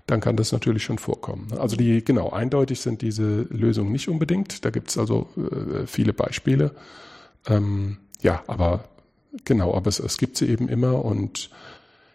dann kann das natürlich schon vorkommen. Also die, genau, eindeutig sind diese Lösungen nicht unbedingt. Da gibt es also äh, viele Beispiele. Ähm, ja, aber genau, aber es, es gibt sie eben immer und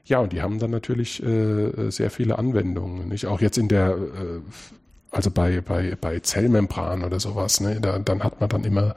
ja, und die haben dann natürlich äh, sehr viele Anwendungen. Nicht auch jetzt in der, äh, also bei, bei, bei Zellmembran oder sowas, ne, da, dann hat man dann immer,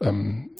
ähm,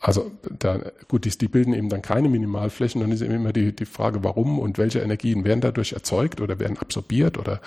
also da, gut, die, die bilden eben dann keine Minimalflächen, dann ist eben immer die, die Frage, warum und welche Energien werden dadurch erzeugt oder werden absorbiert oder,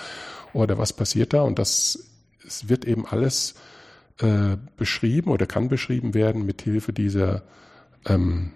oder was passiert da? Und das es wird eben alles äh, beschrieben oder kann beschrieben werden mit Hilfe dieser, ähm,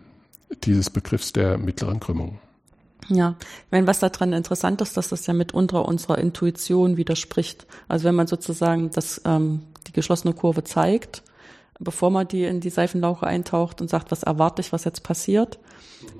dieses Begriffs der mittleren Krümmung. Ja, ich meine, was daran interessant ist, dass das ja mitunter unserer Intuition widerspricht. Also wenn man sozusagen das, ähm, die geschlossene Kurve zeigt, bevor man die in die Seifenlauche eintaucht und sagt, was erwarte ich, was jetzt passiert.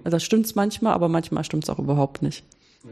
Also stimmt es manchmal, aber manchmal stimmt es auch überhaupt nicht.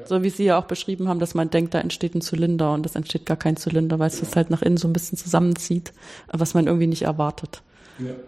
So wie Sie ja auch beschrieben haben, dass man denkt, da entsteht ein Zylinder und es entsteht gar kein Zylinder, weil es das halt nach innen so ein bisschen zusammenzieht, was man irgendwie nicht erwartet.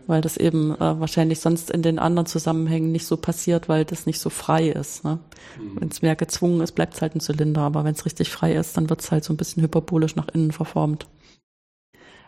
Weil das eben äh, wahrscheinlich sonst in den anderen Zusammenhängen nicht so passiert, weil das nicht so frei ist. Ne? Wenn es mehr gezwungen ist, bleibt es halt ein Zylinder, aber wenn es richtig frei ist, dann wird es halt so ein bisschen hyperbolisch nach innen verformt.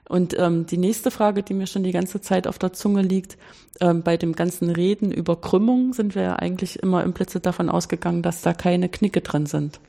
Und ähm, die nächste Frage, die mir schon die ganze Zeit auf der Zunge liegt, ähm, bei dem ganzen Reden über Krümmung sind wir ja eigentlich immer implizit davon ausgegangen, dass da keine Knicke drin sind.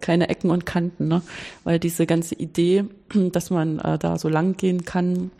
Keine Ecken und Kanten, ne? Weil diese ganze Idee, dass man äh, da so lang gehen kann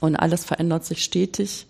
und alles verändert sich stetig,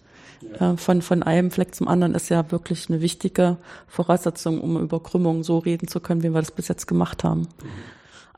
äh, von, von einem Fleck zum anderen, ist ja wirklich eine wichtige Voraussetzung, um über Krümmung so reden zu können, wie wir das bis jetzt gemacht haben.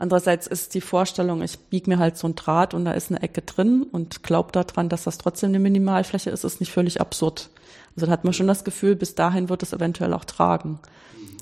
Andererseits ist die Vorstellung, ich bieg mir halt so ein Draht und da ist eine Ecke drin und glaub daran, dass das trotzdem eine Minimalfläche ist, ist nicht völlig absurd. Also da hat man schon das Gefühl, bis dahin wird es eventuell auch tragen.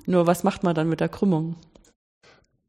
Nur was macht man dann mit der Krümmung?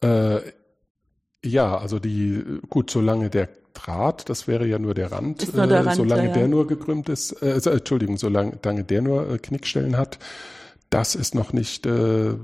Äh, ja, also die, gut, solange der Draht, das wäre ja nur der Rand, Ist nur der äh, Rand, solange ja, ja. der nur gekrümmt ist, äh, Entschuldigung, solange solange der nur äh, Knickstellen hat, das ist noch nicht, äh,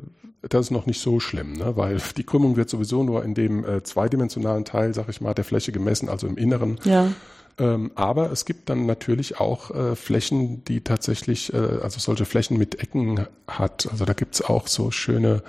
das ist noch nicht so schlimm, ne? weil die Krümmung wird sowieso nur in dem äh, zweidimensionalen Teil, sag ich mal, der Fläche gemessen, also im Inneren. Ja, Ähm, aber es gibt dann natürlich auch äh, Flächen, die tatsächlich, äh, also solche Flächen mit Ecken hat. Also da gibt's auch so schöne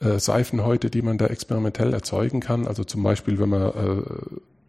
äh, Seifenhäute, die man da experimentell erzeugen kann. Also zum Beispiel, wenn man äh,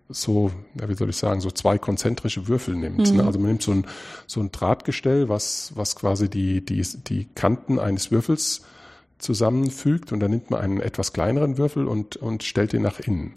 so, ja, wie soll ich sagen, so zwei konzentrische Würfel nimmt. Ne? Also man nimmt so ein, so ein Drahtgestell, was, was quasi die, die, die Kanten eines Würfels zusammenfügt und dann nimmt man einen etwas kleineren Würfel und, und stellt den nach innen.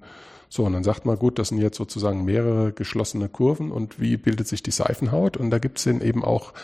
So, und dann sagt man, gut, das sind jetzt sozusagen mehrere geschlossene Kurven und wie bildet sich die Seifenhaut? Und da gibt es dann eben auch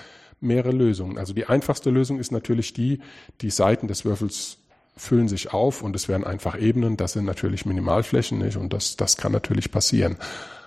mehrere Lösungen. Also die einfachste Lösung ist natürlich die, die Seiten des Würfels füllen sich auf und es werden einfach Ebenen. Das sind natürlich Minimalflächen nicht und das, das kann natürlich passieren.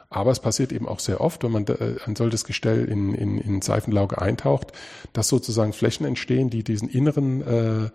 Aber es passiert eben auch sehr oft, wenn man äh, ein solches Gestell in, in, in Seifenlauge eintaucht, dass sozusagen Flächen entstehen, die diesen inneren, äh,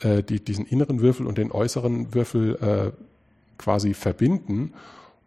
äh, die, diesen inneren Würfel und den äußeren Würfel äh, quasi verbinden.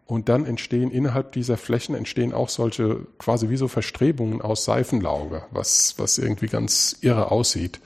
Und dann entstehen innerhalb dieser Flächen entstehen auch solche quasi wie so Verstrebungen aus Seifenlauge, was, was irgendwie ganz irre aussieht.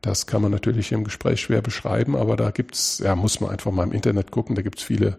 Das kann man natürlich im Gespräch schwer beschreiben, aber da gibt's, ja, muss man einfach mal im Internet gucken, da gibt's viele,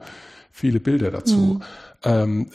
viele Bilder dazu. Ähm,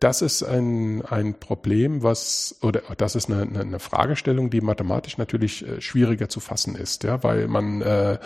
das ist ein, ein Problem, was, oder das ist eine, eine, eine Fragestellung, die mathematisch natürlich äh, schwieriger zu fassen ist, ja, weil man, äh,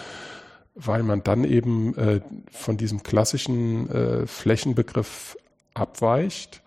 weil man dann eben äh, von diesem klassischen äh, Flächenbegriff abweicht.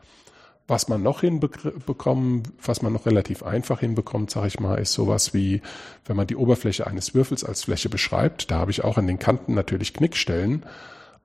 Was man noch hinbekommen, was man noch relativ einfach hinbekommt, sage ich mal, ist sowas wie, wenn man die Oberfläche eines Würfels als Fläche beschreibt, da habe ich auch an den Kanten natürlich Knickstellen,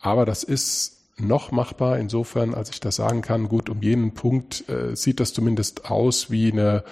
aber das ist noch machbar insofern, als ich das sagen kann, gut, um jenen Punkt äh, sieht das zumindest aus wie eine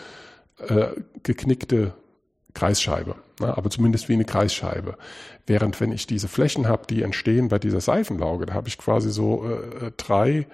äh, geknickte Kreisscheibe, ne? aber zumindest wie eine Kreisscheibe. Während wenn ich diese Flächen habe, die entstehen bei dieser Seifenlauge, da habe ich quasi so äh, drei,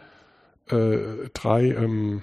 äh, drei ähm,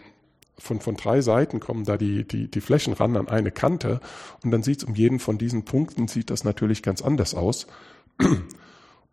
von, von drei Seiten kommen da die, die, die Flächen ran an eine Kante und dann sieht es um jeden von diesen Punkten sieht das natürlich ganz anders aus.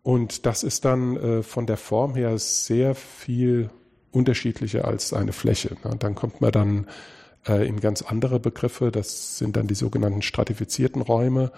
Und das ist dann äh, von der Form her sehr viel unterschiedlicher als eine Fläche. Ne? Dann kommt man dann äh, in ganz andere Begriffe. Das sind dann die sogenannten stratifizierten Räume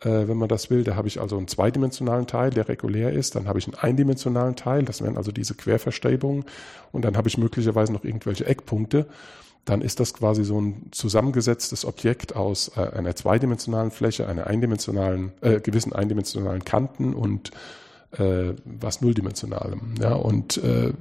äh, wenn man das will. Da habe ich also einen zweidimensionalen Teil, der regulär ist. Dann habe ich einen eindimensionalen Teil, das wären also diese Querverstellungen. Und dann habe ich möglicherweise noch irgendwelche Eckpunkte. Dann ist das quasi so ein zusammengesetztes Objekt aus äh, einer zweidimensionalen Fläche, einer eindimensionalen, äh, gewissen eindimensionalen Kanten und äh, was nulldimensionalem. Ja, und äh,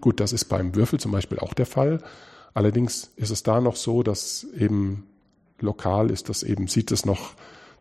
gut, das ist beim Würfel zum Beispiel auch der Fall. Allerdings ist es da noch so, dass eben lokal ist das eben, sieht es noch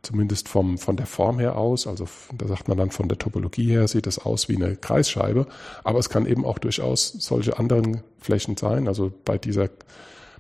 zumindest vom, von der Form her aus, also da sagt man dann von der Topologie her, sieht es aus wie eine Kreisscheibe, aber es kann eben auch durchaus solche anderen Flächen sein, also bei dieser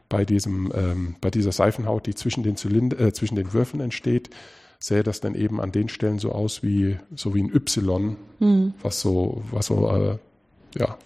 bei diesem ähm, bei dieser Seifenhaut, die zwischen den Zylinder, äh, zwischen den Würfeln entsteht, sähe das dann eben an den Stellen so aus wie so wie ein Y, mhm. was so was so äh, ja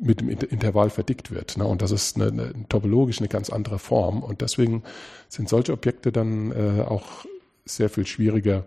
mit dem Intervall verdickt wird. Ne? Und das ist eine, eine, topologisch eine ganz andere Form. Und deswegen sind solche Objekte dann äh, auch sehr viel schwieriger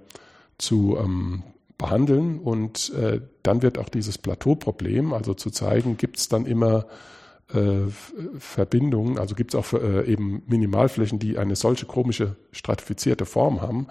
zu ähm, behandeln. Und äh, dann wird auch dieses Plateauproblem, also zu zeigen, gibt es dann immer Verbindungen, also gibt es auch äh, eben Minimalflächen, die eine solche komische stratifizierte Form haben,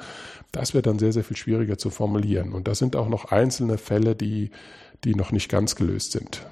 das wird dann sehr, sehr viel schwieriger zu formulieren. Und da sind auch noch einzelne Fälle, die, die noch nicht ganz gelöst sind.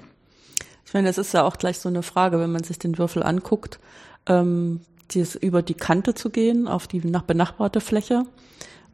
Ich meine, das ist ja auch gleich so eine Frage, wenn man sich den Würfel anguckt. Ähm, dies über die Kante zu gehen auf die nach benachbarte Fläche.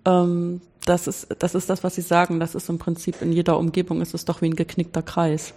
Ähm, das ist, das ist das, was Sie sagen. Das ist im Prinzip in jeder Umgebung ist es doch wie ein geknickter Kreis.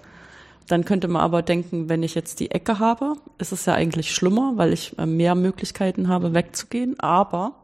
Dann könnte man aber denken, wenn ich jetzt die Ecke habe, ist es ja eigentlich schlimmer, weil ich äh, mehr Möglichkeiten habe, wegzugehen. Aber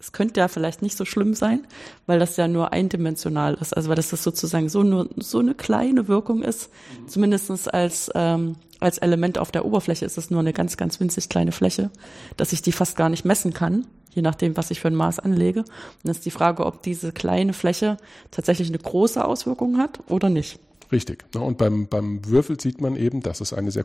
es könnte ja vielleicht nicht so schlimm sein, weil das ja nur eindimensional ist. Also weil das, das sozusagen so nur so eine kleine Wirkung ist, zumindestens als ähm, als Element auf der Oberfläche ist es nur eine ganz, ganz winzig kleine Fläche, dass ich die fast gar nicht messen kann, je nachdem, was ich für ein Maß anlege. Und dann ist die Frage, ob diese kleine Fläche tatsächlich eine große Auswirkung hat oder nicht. Richtig. Und beim, beim Würfel sieht man eben, dass es eine sehr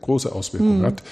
große Auswirkung hm. hat.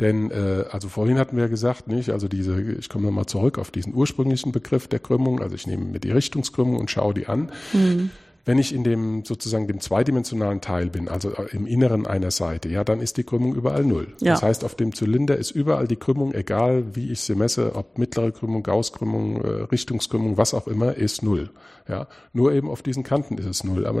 Denn, äh, also vorhin hatten wir ja gesagt, nicht, also diese, ich komme nochmal zurück auf diesen ursprünglichen Begriff der Krümmung, also ich nehme mir die Richtungskrümmung und schaue die an. Mhm. Wenn ich in dem sozusagen dem zweidimensionalen Teil bin, also im Inneren einer Seite, ja, dann ist die Krümmung überall null. Ja. Das heißt, auf dem Zylinder ist überall die Krümmung, egal wie ich sie messe, ob mittlere Krümmung, Gaußkrümmung, äh, Richtungskrümmung, was auch immer, ist null. Ja, nur eben auf diesen Kanten ist es null. Aber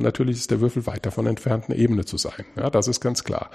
natürlich ist der Würfel weit davon entfernt, eine Ebene zu sein. Ja, das ist ganz klar.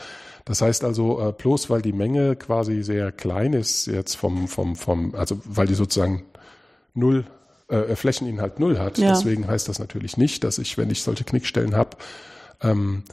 Das heißt also, äh, bloß weil die Menge quasi sehr klein ist, jetzt vom, vom, vom, also weil die sozusagen null äh, Flächeninhalt null hat. Ja. Deswegen heißt das natürlich nicht, dass ich, wenn ich solche Knickstellen habe, ähm,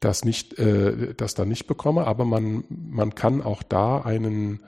das nicht, äh, das dann nicht bekomme. Aber man, man kann auch da einen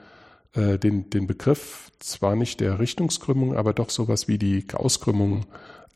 äh, den, den Begriff zwar nicht der Richtungskrümmung, aber doch sowas wie die Gaußkrümmung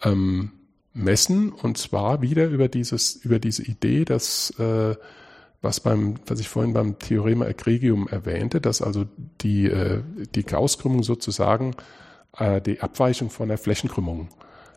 ähm, messen. Und zwar wieder über dieses, über diese Idee, dass äh, was beim, was ich vorhin beim Theorema egregium erwähnte, dass also die, äh, die Gaußkrümmung sozusagen äh, die Abweichung von der Flächenkrümmung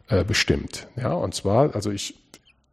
äh, bestimmt. Ja, und zwar, also ich,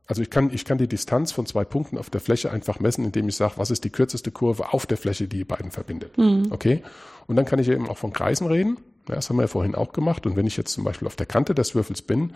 also ich kann, ich kann die Distanz von zwei Punkten auf der Fläche einfach messen, indem ich sage, was ist die kürzeste Kurve auf der Fläche, die die beiden verbindet. Mhm. Okay? Und dann kann ich eben auch von Kreisen reden. Ja, das haben wir ja vorhin auch gemacht. Und wenn ich jetzt zum Beispiel auf der Kante des Würfels bin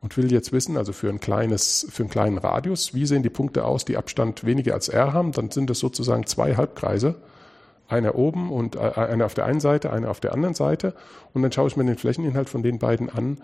und will jetzt wissen, also für ein kleines, für einen kleinen Radius, wie sehen die Punkte aus, die Abstand weniger als r haben, dann sind das sozusagen zwei Halbkreise einer oben und einer auf der einen Seite, einer auf der anderen Seite. Und dann schaue ich mir den Flächeninhalt von den beiden an.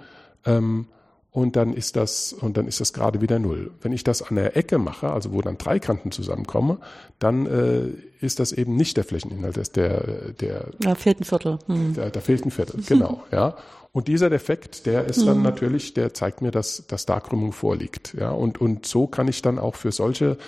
Ähm, und dann ist das, und dann ist das gerade wieder null. Wenn ich das an der Ecke mache, also wo dann drei Kanten zusammenkommen, dann äh, ist das eben nicht der Flächeninhalt, das ist der, der. Da fehlt ein Viertel. Hm. Da, da fehlt ein Viertel, genau, ja. Und dieser Defekt, der ist dann hm. natürlich, der zeigt mir, dass, dass Darkrümmung vorliegt, ja. Und, und so kann ich dann auch für solche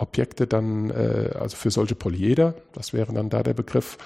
Objekte dann, äh, also für solche Polyeder, das wäre dann da der Begriff,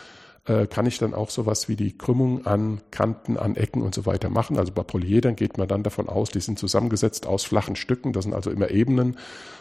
äh, kann ich dann auch sowas wie die Krümmung an Kanten, an Ecken und so weiter machen. Also bei Polyedern geht man dann davon aus, die sind zusammengesetzt aus flachen Stücken, das sind also immer Ebenen,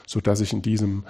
so dass ich in diesem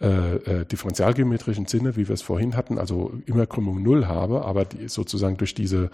äh, äh, differentialgeometrischen Sinne, wie wir es vorhin hatten, also immer Krümmung null habe, aber die sozusagen durch diese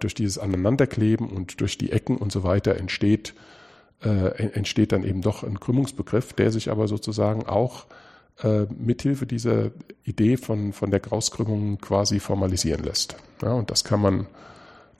durch dieses Aneinanderkleben und durch die Ecken und so weiter entsteht äh, entsteht dann eben doch ein Krümmungsbegriff, der sich aber sozusagen auch äh, mithilfe dieser Idee von, von der Grauskrümmung quasi formalisieren lässt. Ja, und das kann man,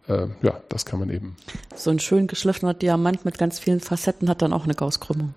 äh, ja, das kann man eben. So ein schön geschliffener Diamant mit ganz vielen Facetten hat dann auch eine Gaußkrümmung.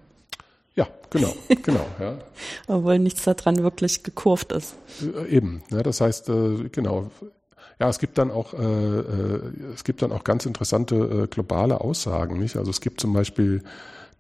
Ja, genau, genau. Ja. Obwohl nichts daran wirklich gekurvt ist. Äh, eben, ja, das heißt, äh, genau. Ja, es gibt dann auch, äh, äh, es gibt dann auch ganz interessante äh, globale Aussagen, nicht? Also es gibt zum Beispiel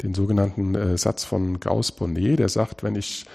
den sogenannten äh, Satz von Gauss-Bonnet, der sagt, wenn ich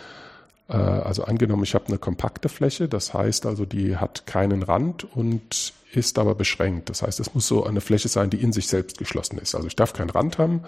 also angenommen, ich habe eine kompakte Fläche, das heißt also, die hat keinen Rand und ist aber beschränkt. Das heißt, es muss so eine Fläche sein, die in sich selbst geschlossen ist. Also ich darf keinen Rand haben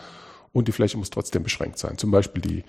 und die Fläche muss trotzdem beschränkt sein. Zum Beispiel die,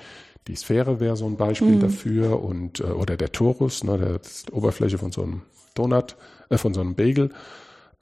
die Sphäre wäre so ein Beispiel mhm. dafür und äh, oder der Torus, ne, der, die Oberfläche von so einem Donut, äh, von so einem Bagel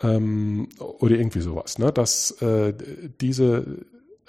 ähm, oder irgendwie sowas. Ne, dass äh, diese,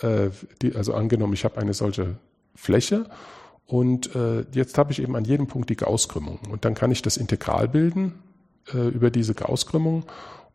äh, die, also angenommen, ich habe eine solche Fläche und äh, jetzt habe ich eben an jedem Punkt die Gaußkrümmung und dann kann ich das Integral bilden äh, über diese Gaußkrümmung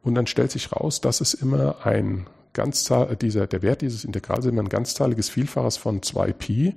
und dann stellt sich raus, dass es immer ein Ganzzahl, äh, dieser, der Wert dieses Integrals ist immer ein ganzzahliges Vielfaches von 2pi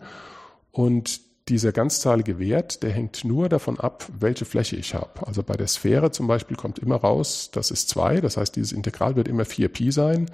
und dieser ganzzahlige Wert, der hängt nur davon ab, welche Fläche ich habe. Also bei der Sphäre zum Beispiel kommt immer raus, das ist 2, das heißt, dieses Integral wird immer 4pi sein.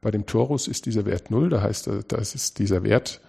Bei dem Torus ist dieser Wert 0, das heißt, das ist dieser Wert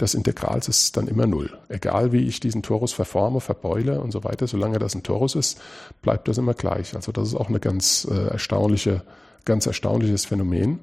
des Integrals ist dann immer 0. Egal wie ich diesen Torus verforme, verbeule und so weiter, solange das ein Torus ist, bleibt das immer gleich. Also das ist auch eine ganz äh, erstaunliche, ganz erstaunliches Phänomen.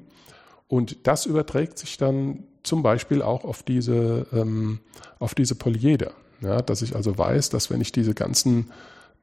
Und das überträgt sich dann zum Beispiel auch auf diese, ähm, auf diese Polyeder. Ja, dass ich also weiß, dass wenn ich diese ganzen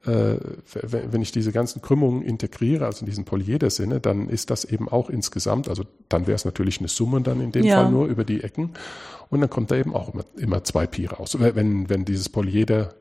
äh, wenn ich diese ganzen Krümmungen integriere, also in diesen Polyeder-Sinne, dann ist das eben auch insgesamt, also dann wäre es natürlich eine Summe dann in dem ja. Fall nur über die Ecken und dann kommt da eben auch immer, immer zwei Pi raus. Wenn, wenn dieses Polyeder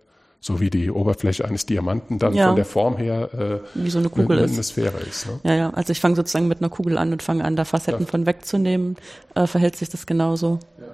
so wie die Oberfläche eines Diamanten dann ja. von der Form her äh, wie so eine Kugel eine, eine Sphäre ist. Ne? Ja, ja. Also ich fange sozusagen mit einer Kugel an und fange an, da Facetten ja. von wegzunehmen. Äh, verhält sich das genauso ja,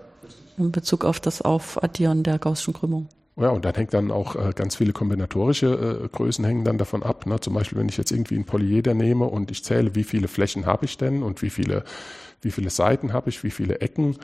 in Bezug auf das Aufaddieren der Gaußschen Krümmung. Ja, und dann hängt dann auch äh, ganz viele kombinatorische äh, Größen hängen dann davon ab. Ne? Zum Beispiel, wenn ich jetzt irgendwie ein Polyeder nehme und ich zähle, wie viele Flächen habe ich denn und wie viele, wie viele Seiten habe ich, wie viele Ecken,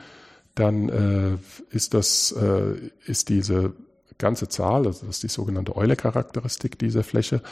dann äh, ist das, äh, ist diese ganze Zahl, also das ist die sogenannte Euler-Charakteristik dieser Fläche.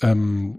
Ähm,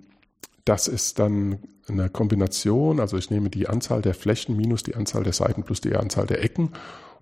das ist dann eine Kombination, also ich nehme die Anzahl der Flächen minus die Anzahl der Seiten plus die Anzahl der Ecken.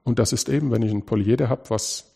Und das ist eben, wenn ich ein Polyeder habe, was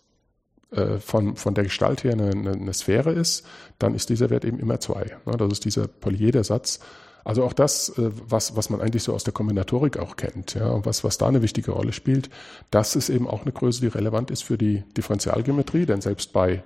äh, von, von der Gestalt her eine, eine, Sphäre ist, dann ist dieser Wert eben immer zwei. Das ist dieser Polyedersatz. Also auch das, äh, was, was man eigentlich so aus der Kombinatorik auch kennt, ja, was, was da eine wichtige Rolle spielt, das ist eben auch eine Größe, die relevant ist für die Differentialgeometrie, denn selbst bei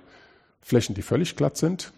Flächen, die völlig glatt sind,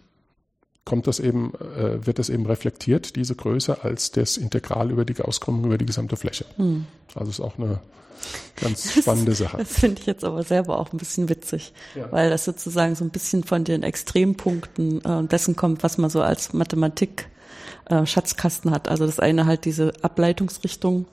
kommt das eben, äh, wird das eben reflektiert, diese Größe, als das Integral über die Auskrümmung über die gesamte Fläche. Hm. Also ist auch eine ganz spannende Sache. Das, das finde ich jetzt aber selber auch ein bisschen witzig, ja. weil das sozusagen so ein bisschen von den Extrempunkten äh, dessen kommt, was man so als Mathematik äh, Schatzkasten hat. Also das eine halt diese Ableitungsrichtung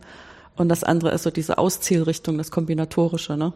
und das andere ist so diese Auszielrichtung, das Kombinatorische, ne?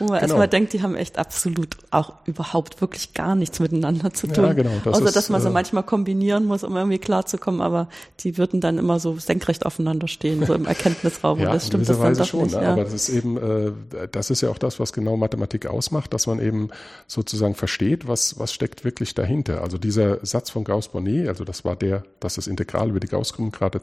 Wo man genau. erstmal denkt, die haben echt absolut auch überhaupt wirklich gar nichts miteinander zu tun. Ja, genau. Das Außer, ist, dass man sie äh, manchmal kombinieren muss, um irgendwie klarzukommen, aber die würden dann immer so senkrecht aufeinander stehen, so im Erkenntnisraum. ja, und das stimmt das dann doch schon, nicht. Ne? Ja. Aber das ist eben, äh, das ist ja auch das, was genau Mathematik ausmacht, dass man eben sozusagen versteht, was, was steckt wirklich dahinter. Also dieser Satz von Gauss-Bonnet, also das war der, dass das Integral über die Gauss-Krümmung gerade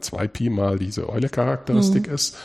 zwei Pi mal diese Euler-Charakteristik mhm. ist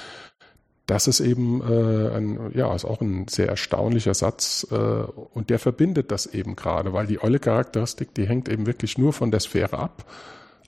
das ist eben äh, ein, ja, ist auch ein sehr erstaunlicher Satz äh, und der verbindet das eben gerade, weil die Euler-Charakteristik, die hängt eben wirklich nur von der Sphäre ab.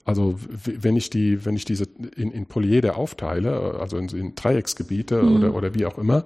Also wenn ich die, wenn ich diese in, in Polyeder aufteile, also in, in Dreiecksgebiete mhm. oder, oder wie auch immer,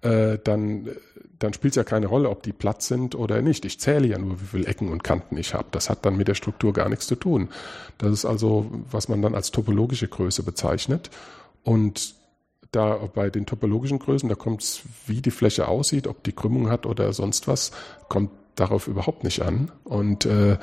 äh, dann, dann spielt es ja keine Rolle, ob die platt sind oder nicht. Ich zähle ja nur, wie viele Ecken und Kanten ich habe. Das hat dann mit der Struktur gar nichts zu tun. Das ist also, was man dann als topologische Größe bezeichnet. Und da bei den topologischen Größen, da kommt es, wie die Fläche aussieht, ob die Krümmung hat oder sonst was, kommt darauf überhaupt nicht an. Und äh,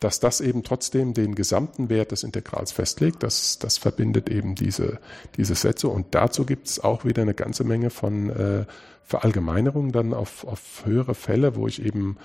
dass das eben trotzdem den gesamten Wert des Integrals festlegt, das, das verbindet eben diese, diese Sätze. Und dazu gibt es auch wieder eine ganze Menge von äh, Verallgemeinerungen dann auf, auf höhere Fälle, wo ich eben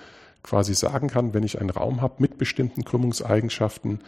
quasi sagen kann, wenn ich einen Raum habe mit bestimmten Krümmungseigenschaften,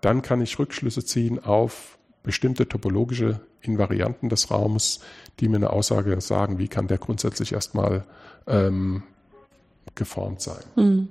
dann kann ich Rückschlüsse ziehen auf bestimmte topologische Invarianten des Raumes, die mir eine Aussage sagen, wie kann der grundsätzlich erstmal ähm, geformt sein. Hm.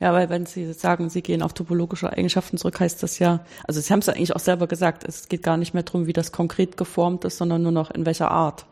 Ja, weil wenn Sie sagen, Sie gehen auf topologische Eigenschaften zurück, heißt das ja, also Sie haben es ja eigentlich auch selber gesagt, es geht gar nicht mehr darum, wie das konkret geformt ist, sondern nur noch in welcher Art.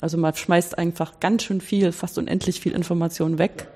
Also man schmeißt einfach ganz schön viel, fast unendlich viel Information weg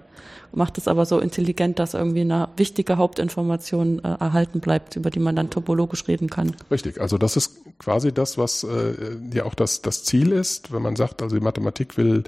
macht es aber so intelligent, dass irgendwie eine wichtige Hauptinformation äh, erhalten bleibt, über die man dann topologisch reden kann. Richtig, also das ist quasi das, was äh, ja auch das, das Ziel ist, wenn man sagt, also die Mathematik will,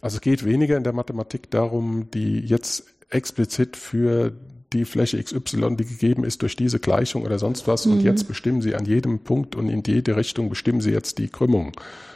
also es geht weniger in der Mathematik darum, die jetzt explizit für die Fläche XY, die gegeben ist durch diese Gleichung oder sonst was. Mhm. Und jetzt bestimmen Sie an jedem Punkt und in jede Richtung bestimmen Sie jetzt die Krümmung.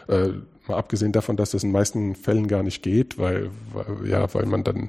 Äh, mal abgesehen davon, dass das in den meisten Fällen gar nicht geht, weil, weil ja, weil man dann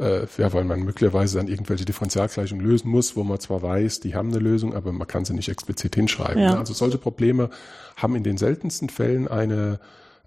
äh, ja, weil man möglicherweise dann irgendwelche Differentialgleichungen lösen muss, wo man zwar weiß, die haben eine Lösung, aber man kann sie nicht explizit hinschreiben. Ja. Ne? Also solche Probleme haben in den seltensten Fällen eine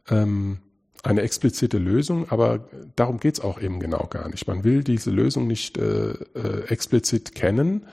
ähm, eine explizite Lösung, aber darum geht's auch eben genau gar nicht. Man will diese Lösung nicht äh, äh, explizit kennen,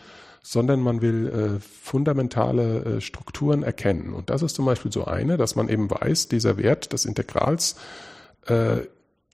sondern man will äh, fundamentale äh, Strukturen erkennen. Und das ist zum Beispiel so eine, dass man eben weiß, dieser Wert des Integrals äh,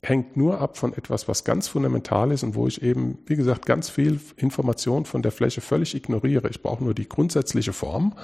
hängt nur ab von etwas, was ganz fundamental ist und wo ich eben, wie gesagt, ganz viel Information von der Fläche völlig ignoriere. Ich brauche nur die grundsätzliche Form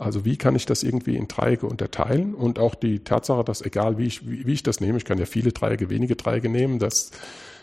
also wie kann ich das irgendwie in Dreiecke unterteilen? Und auch die Tatsache, dass egal wie ich, wie, wie ich das nehme, ich kann ja viele Dreiecke, wenige Dreiecke nehmen, das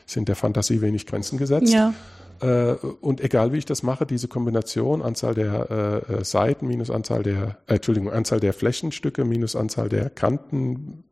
sind der Fantasie wenig Grenzen gesetzt. Ja. Äh, und egal wie ich das mache, diese Kombination, Anzahl der äh, Seiten minus Anzahl der, äh, Entschuldigung, Anzahl der Flächenstücke minus Anzahl der Kanten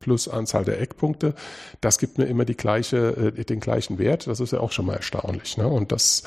plus Anzahl der Eckpunkte, das gibt mir immer die gleiche, äh, den gleichen Wert. Das ist ja auch schon mal erstaunlich. Ne? Und das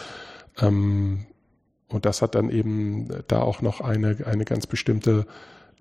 ähm, und das hat dann eben da auch noch eine, eine ganz bestimmte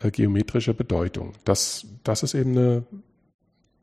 äh, geometrische Bedeutung. Das, das ist eben eine,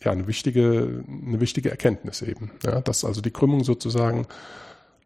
ja, eine wichtige, eine wichtige Erkenntnis eben. Ja, dass also die Krümmung sozusagen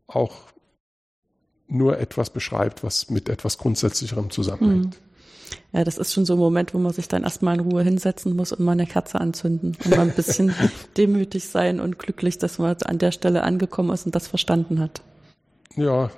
auch nur etwas beschreibt, was mit etwas Grundsätzlicherem zusammenhängt. Mhm. Ja, das ist schon so ein Moment, wo man sich dann erstmal in Ruhe hinsetzen muss und mal eine Kerze anzünden und mal ein bisschen demütig sein und glücklich, dass man an der Stelle angekommen ist und das verstanden hat. Ja,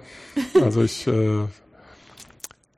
also ich, äh,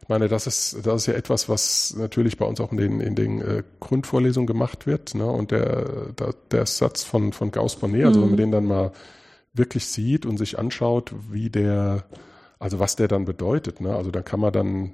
meine, das ist, das ist ja etwas, was natürlich bei uns auch in den, in den äh, Grundvorlesungen gemacht wird. Ne? Und der, der, der Satz von, von Gauss-Bonnet, also mhm. wenn man den dann mal wirklich sieht und sich anschaut, wie der, also was der dann bedeutet, ne? also da kann man dann,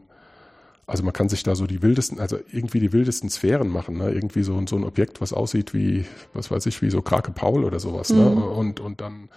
also man kann sich da so die wildesten, also irgendwie die wildesten Sphären machen, ne? irgendwie so, so ein Objekt, was aussieht wie, was weiß ich, wie so Krake Paul oder sowas. Ne? Mhm. Ne? Und, und dann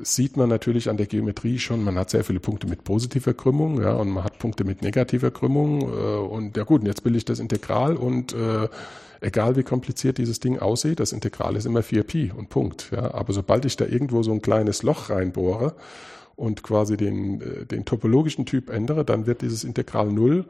sieht man natürlich an der Geometrie schon, man hat sehr viele Punkte mit positiver Krümmung, ja, und man hat Punkte mit negativer Krümmung. Äh, und ja gut, und jetzt bilde ich das Integral und äh, egal wie kompliziert dieses Ding aussieht, das Integral ist immer 4pi und Punkt. Ja. Aber sobald ich da irgendwo so ein kleines Loch reinbohre und quasi den, äh, den topologischen Typ ändere, dann wird dieses Integral null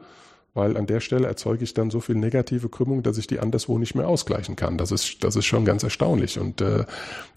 weil an der Stelle erzeuge ich dann so viel negative Krümmung, dass ich die anderswo nicht mehr ausgleichen kann. Das ist, das ist schon ganz erstaunlich. Und äh,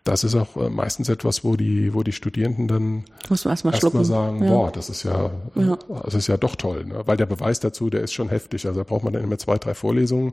das ist auch äh, meistens etwas, wo die, wo die Studierenden dann erstmal erst sagen, ja. boah, das ist ja, ja, das ist ja doch toll. Ne? Weil der Beweis dazu, der ist schon heftig. Also da braucht man dann immer zwei, drei Vorlesungen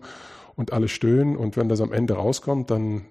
und alle stöhnen. Und wenn das am Ende rauskommt, dann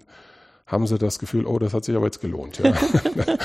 haben sie das Gefühl, oh, das hat sich aber jetzt gelohnt. Ja. das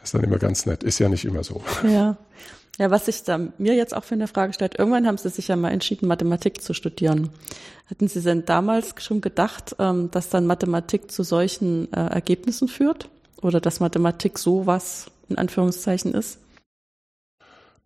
ist dann immer ganz nett. Ist ja nicht immer so. Ja. Ja, was sich da mir jetzt auch für eine Frage stellt, irgendwann haben Sie sich ja mal entschieden, Mathematik zu studieren. Hatten Sie denn damals schon gedacht, ähm, dass dann Mathematik zu solchen äh, Ergebnissen führt? Oder dass Mathematik sowas in Anführungszeichen ist?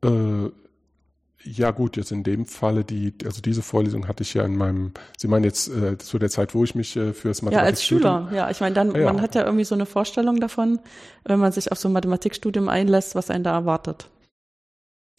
Äh, ja gut, jetzt in dem Falle, die, also diese Vorlesung hatte ich ja in meinem, Sie meinen jetzt äh, zu der Zeit, wo ich mich äh, für das Mathematikstudium... Ja, als Schüler, ja. Ich meine, dann, ja. man hat ja irgendwie so eine Vorstellung davon, wenn man sich auf so ein Mathematikstudium einlässt, was einen da erwartet.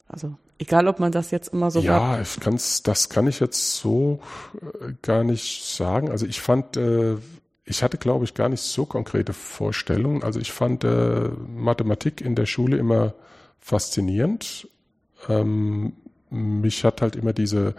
Also egal, ob man das jetzt immer so Ja, ich kann's, das kann ich jetzt so äh, gar nicht sagen. Also ich fand, äh, ich hatte, glaube ich, gar nicht so konkrete Vorstellungen. Also ich fand äh, Mathematik in der Schule immer faszinierend. Ähm, mich hat halt immer diese,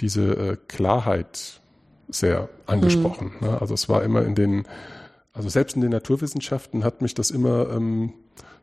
diese äh, Klarheit sehr angesprochen. Mhm. Ne? Also es war immer in den, also selbst in den Naturwissenschaften hat mich das immer ähm,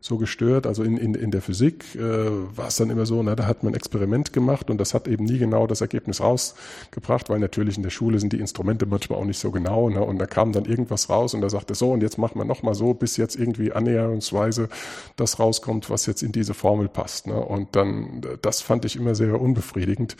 so gestört. Also in, in, in der Physik äh, war es dann immer so, na, da hat man ein Experiment gemacht und das hat eben nie genau das Ergebnis rausgebracht, weil natürlich in der Schule sind die Instrumente manchmal auch nicht so genau. Ne? Und da kam dann irgendwas raus und da sagte so, und jetzt machen wir nochmal so, bis jetzt irgendwie annäherungsweise das rauskommt, was jetzt in diese Formel passt. Ne? Und dann, das fand ich immer sehr unbefriedigend.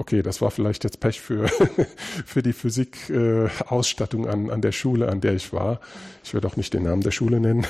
Okay, das war vielleicht jetzt Pech für, für die Physik-Ausstattung äh, an, an der Schule, an der ich war. Ich werde auch nicht den Namen der Schule nennen.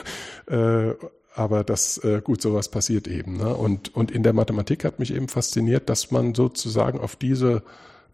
Äh, aber das, äh, gut, sowas passiert eben. Ne? Und, und in der Mathematik hat mich eben fasziniert, dass man sozusagen auf diese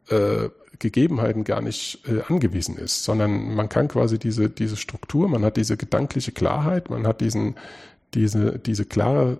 äh, Gegebenheiten gar nicht äh, angewiesen ist, sondern man kann quasi diese, diese Struktur, man hat diese gedankliche Klarheit, man hat diesen, diese, diese klare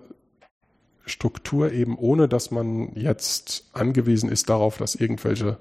Struktur eben, ohne dass man jetzt angewiesen ist darauf, dass irgendwelche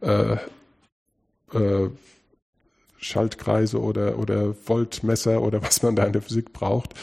äh, äh, Schaltkreise oder, oder Voltmesser oder was man da in der Physik braucht,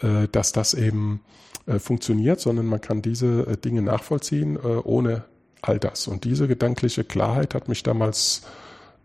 äh, dass das eben äh, funktioniert, sondern man kann diese äh, Dinge nachvollziehen, äh, ohne all das. Und diese gedankliche Klarheit hat mich damals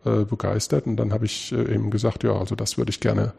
begeistert und dann habe ich eben gesagt, ja, also das würde ich gerne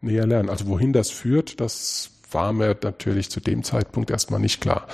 näher lernen. Also wohin das führt, das war mir natürlich zu dem Zeitpunkt erstmal nicht klar.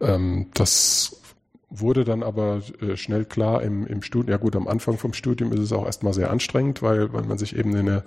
Ähm, das wurde dann aber äh, schnell klar im, im Studium. Ja gut, am Anfang vom Studium ist es auch erstmal sehr anstrengend, weil, weil man sich eben in eine,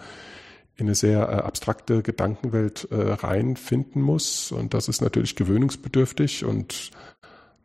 in eine sehr äh, abstrakte Gedankenwelt äh, reinfinden muss. Und das ist natürlich gewöhnungsbedürftig und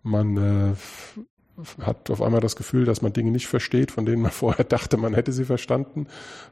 man hat auf einmal das Gefühl, dass man Dinge nicht versteht, von denen man vorher dachte, man hätte sie verstanden,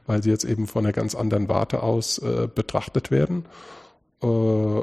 weil sie jetzt eben von einer ganz anderen Warte aus äh, betrachtet werden. Äh,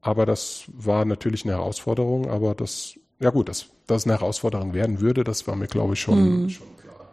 aber das war natürlich eine Herausforderung, aber das, ja gut, dass das eine Herausforderung werden würde, das war mir, glaube ich, schon, mhm. schon klar.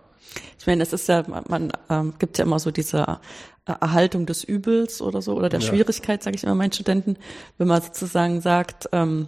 Ich meine, es ist ja, man ähm, gibt ja immer so diese Erhaltung des Übels oder so, oder der ja. Schwierigkeit, sage ich immer meinen Studenten, wenn man sozusagen sagt, ähm,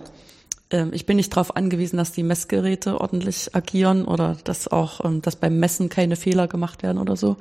ähm, ich bin nicht darauf angewiesen, dass die Messgeräte ordentlich agieren oder dass auch, ähm, dass beim Messen keine Fehler gemacht werden oder so.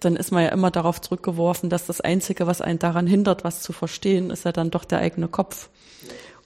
Dann ist man ja immer darauf zurückgeworfen, dass das Einzige, was einen daran hindert, was zu verstehen, ist ja dann doch der eigene Kopf.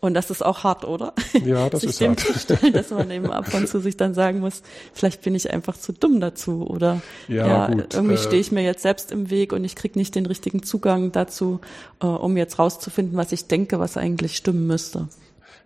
Und das ist auch hart, oder? Ja, das sich ist hart. Stellen, dass man eben ab und zu sich dann sagen muss, vielleicht bin ich einfach zu dumm dazu oder ja, ja gut, irgendwie äh, stehe ich mir jetzt selbst im Weg und ich kriege nicht den richtigen Zugang dazu, äh, um jetzt rauszufinden, was ich denke, was eigentlich stimmen müsste.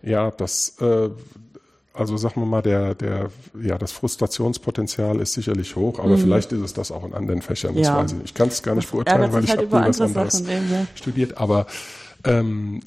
Ja, das, äh, also sagen wir mal, der, der, ja, das Frustrationspotenzial ist sicherlich hoch, aber mhm. vielleicht ist es das auch in anderen Fächern, das ja. weiß ich nicht. Ich kann es gar nicht beurteilen, weil ich halt habe nie was anderes studiert, aber ähm,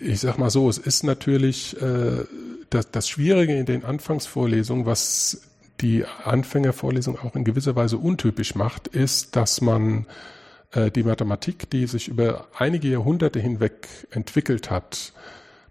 ich sag mal so, es ist natürlich äh, das, das Schwierige in den Anfangsvorlesungen, was die Anfängervorlesung auch in gewisser Weise untypisch macht, ist, dass man äh, die Mathematik, die sich über einige Jahrhunderte hinweg entwickelt hat,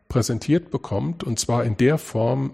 präsentiert bekommt, und zwar in der Form,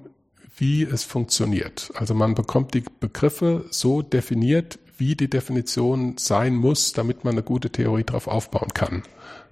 wie es funktioniert. Also man bekommt die Begriffe so definiert, wie die Definition sein muss, damit man eine gute Theorie darauf aufbauen kann.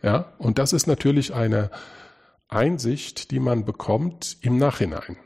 Ja, und das ist natürlich eine Einsicht, die man bekommt im Nachhinein.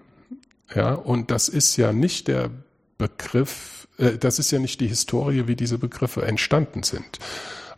Ja, und das ist ja nicht der Begriff, äh, das ist ja nicht die Historie, wie diese Begriffe entstanden sind.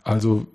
Also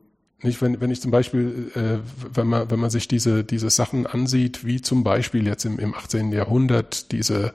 nicht, wenn, wenn ich zum Beispiel, äh, wenn man, wenn man sich diese, diese Sachen ansieht, wie zum Beispiel jetzt im, im 18. Jahrhundert diese,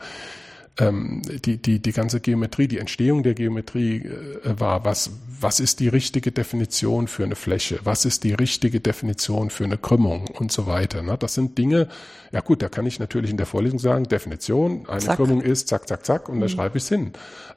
ähm, die, die, die ganze Geometrie, die Entstehung der Geometrie äh, war, was, was ist die richtige Definition für eine Fläche? Was ist die richtige Definition für eine Krümmung und so weiter? Ne? Das sind Dinge, ja gut, da kann ich natürlich in der Vorlesung sagen, Definition, eine zack. Krümmung ist zack, zack, zack und mhm. da schreibe ich es hin.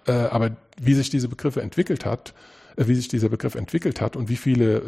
Äh, aber wie sich diese Begriffe entwickelt hat, wie sich dieser Begriff entwickelt hat und wie viele äh,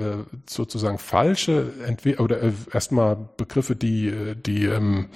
sozusagen falsche Entwi oder äh, erstmal Begriffe, die, äh, die ähm,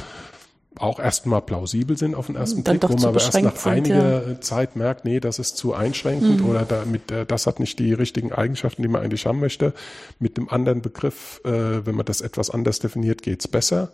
auch erstmal plausibel sind auf den ersten Dann Blick, wo man aber erst nach sind, einiger ja. Zeit merkt, nee, das ist zu einschränkend mhm. oder damit, äh, das hat nicht die richtigen Eigenschaften, die man eigentlich haben möchte. Mit dem anderen Begriff, äh, wenn man das etwas anders definiert, geht's besser.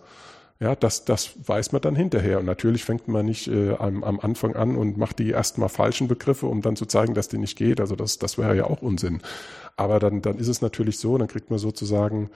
Ja, das, das weiß man dann hinterher. Und natürlich fängt man nicht äh, am, am Anfang an und macht die erstmal falschen Begriffe, um dann zu zeigen, dass die nicht geht. Also das, das wäre ja auch Unsinn. Aber dann, dann ist es natürlich so, dann kriegt man sozusagen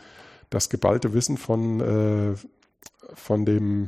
das geballte Wissen von, äh, von dem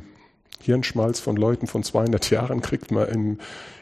Hirnschmalz von Leuten von 200 Jahren kriegt man in,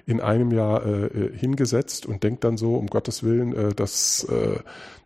in einem Jahr äh, äh, hingesetzt und denkt dann so, um Gottes Willen, äh, das, äh,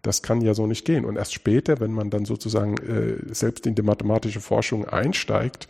das kann ja so nicht gehen. Und erst später, wenn man dann sozusagen äh, selbst in die mathematische Forschung einsteigt,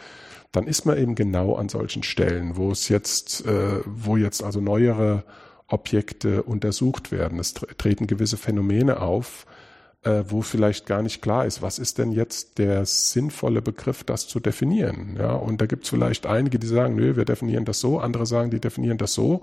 dann ist man eben genau an solchen Stellen, wo es jetzt, äh, wo jetzt also neuere Objekte untersucht werden. Es treten gewisse Phänomene auf, äh, wo vielleicht gar nicht klar ist, was ist denn jetzt der sinnvolle Begriff, das zu definieren. Ja, und da gibt es vielleicht einige, die sagen, nö, wir definieren das so, andere sagen, die definieren das so.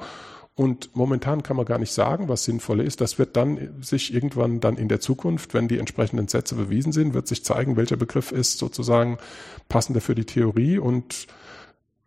Und momentan kann man gar nicht sagen, was sinnvoll ist. Das wird dann sich irgendwann dann in der Zukunft, wenn die entsprechenden Sätze bewiesen sind, wird sich zeigen, welcher Begriff ist sozusagen passender für die Theorie und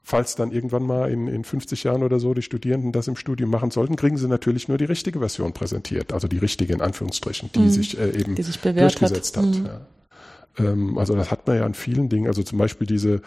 falls dann irgendwann mal in, in 50 Jahren oder so die Studierenden das im Studium machen sollten, kriegen sie natürlich nur die richtige Version präsentiert, also die richtige in Anführungsstrichen, die mhm. sich äh, eben die sich durchgesetzt hat. hat mhm. Ähm, also das hat man ja an vielen Dingen. Also zum Beispiel diese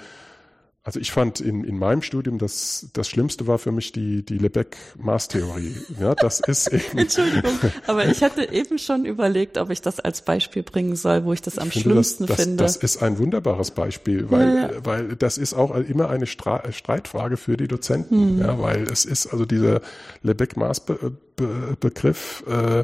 also ich fand in, in meinem Studium das, das Schlimmste war für mich die, die Lebeck-Maß-Theorie. Ja, das ist eben. Entschuldigung, aber ich hatte eben schon überlegt, ob ich das als Beispiel bringen soll, wo ich das am finde, schlimmsten das, das, finde. Das ist ein wunderbares Beispiel, weil, ja, ja. weil das ist auch immer eine Stra Streitfrage für die Dozenten. Hm. Ja, weil es ist also dieser Lebeck-Maß-Begriff, äh,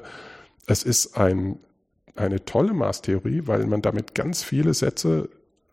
es ist ein, eine tolle Maßtheorie, weil man damit ganz viele Sätze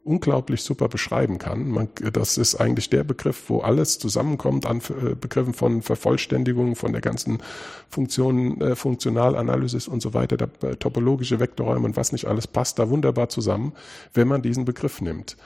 unglaublich super beschreiben kann. Man, das ist eigentlich der Begriff, wo alles zusammenkommt an äh, Begriffen von Vervollständigung, von der ganzen Funktion, äh, Funktionalanalysis und so weiter, der, äh, topologische Vektorräume und was nicht alles passt da wunderbar zusammen, wenn man diesen Begriff nimmt.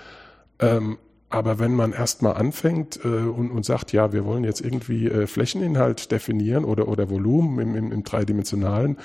Ähm, aber wenn man erstmal anfängt äh, und, und sagt, ja, wir wollen jetzt irgendwie äh, Flächeninhalt definieren oder, oder Volumen im, im, im dreidimensionalen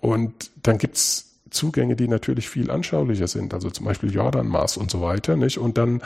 und dann gibt's Zugänge, die natürlich viel anschaulicher sind, also zum Beispiel Jordanmaß und so weiter, nicht? Und dann,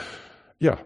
ja,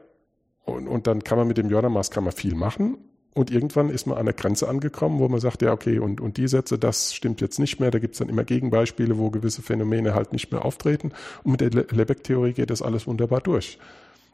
und, und dann kann man mit dem Jordanmaß kann man viel machen. Und irgendwann ist man an der Grenze angekommen, wo man sagt, ja, okay, und, und die Sätze, das stimmt jetzt nicht mehr. Da gibt es dann immer Gegenbeispiele, wo gewisse Phänomene halt nicht mehr auftreten. Und mit der Lebeck-Theorie geht das alles wunderbar durch.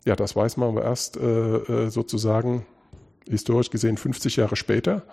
Ja, das weiß man aber erst äh, äh sozusagen historisch gesehen 50 Jahre später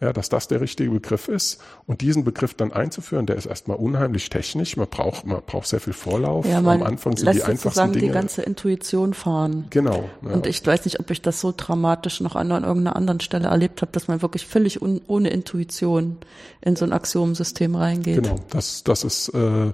ja, dass das der richtige Begriff ist. Und diesen Begriff dann einzuführen, der ist erstmal unheimlich technisch. Man braucht, man braucht sehr viel Vorlauf. Ja, man Am Anfang sind lässt die einfachsten sozusagen Dinge. die ganze Intuition fahren. Genau. Ja. Und ich weiß nicht, ob ich das so dramatisch noch an, irgendeiner anderen Stelle erlebt habe, dass man wirklich völlig un, ohne Intuition in so ein Axiomsystem reingeht. Genau, das, das ist äh,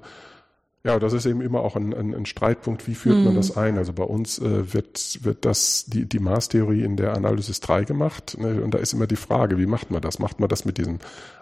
ja, das ist eben immer auch ein, ein, ein Streitpunkt, wie führt mhm. man das ein? Also bei uns äh, wird, wird das, die, die Maßtheorie in der Analysis 3 gemacht. Ne? Und da ist immer die Frage, wie macht man das? Macht man das mit diesem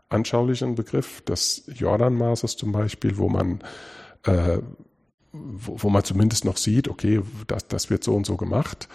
anschaulichen Begriff des Jordan-Maßes zum Beispiel, wo man, äh, wo, wo man zumindest noch sieht, okay, das, das wird so und so gemacht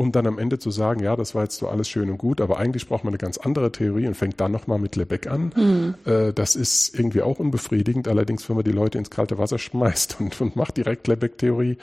um dann am Ende zu sagen, ja, das war jetzt so alles schön und gut, aber eigentlich braucht man eine ganz andere Theorie und fängt dann nochmal mit Lebeck an. Mhm. Äh, das ist irgendwie auch unbefriedigend. Allerdings, wenn man die Leute ins kalte Wasser schmeißt und, und macht direkt Lebeck-Theorie,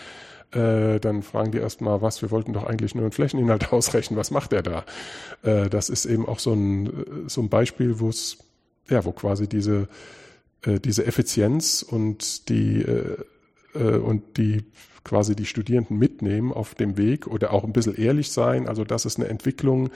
äh, dann fragen die erstmal, was, wir wollten doch eigentlich nur einen Flächeninhalt ausrechnen, was macht der da? Äh, das ist eben auch so ein, so ein Beispiel, wo es, ja, wo quasi diese, äh, diese Effizienz und die, äh, äh, und die quasi die Studierenden mitnehmen auf dem Weg oder auch ein bisschen ehrlich sein. Also das ist eine Entwicklung.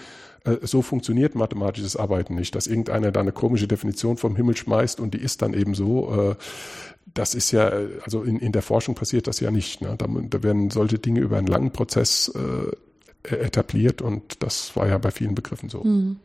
Äh, so funktioniert mathematisches Arbeiten nicht, dass irgendeiner da eine komische Definition vom Himmel schmeißt und die ist dann eben so. Äh, das ist ja, also in, in der Forschung passiert das ja nicht. Ne? Da, da werden solche Dinge über einen langen Prozess äh, etabliert und das war ja bei vielen Begriffen so. Hm.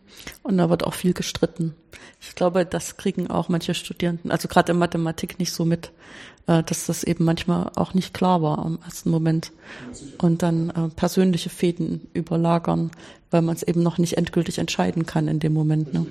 Und da wird auch viel gestritten. Ich glaube, das kriegen auch manche Studierenden, also gerade in Mathematik nicht so mit, äh, dass das eben manchmal auch nicht klar war im ersten Moment. Und dann äh, persönliche Fäden überlagern, weil man es eben noch nicht endgültig entscheiden kann in dem Moment. Ne?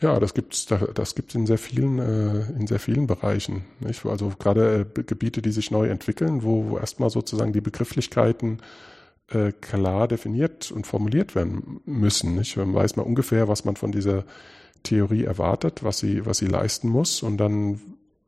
Ja, das gibt's, das gibt's in sehr vielen, äh, in sehr vielen Bereichen. Nicht? Also gerade Gebiete, die sich neu entwickeln, wo, wo erstmal sozusagen die Begrifflichkeiten klar definiert und formuliert werden müssen. Nicht? Man weiß mal ungefähr, was man von dieser Theorie erwartet, was sie, was sie leisten muss, und dann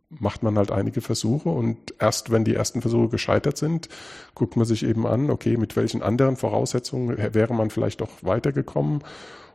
macht man halt einige Versuche und erst wenn die ersten Versuche gescheitert sind, guckt man sich eben an, okay, mit welchen anderen Voraussetzungen wäre man vielleicht doch weitergekommen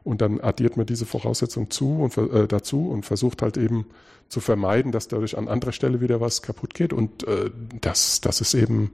und dann addiert man diese Voraussetzung zu und äh, dazu und versucht halt eben zu vermeiden, dass dadurch an anderer Stelle wieder was kaputt geht und äh, das das ist eben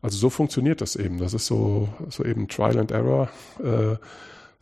also so funktioniert das eben, das ist so so eben Trial and Error äh,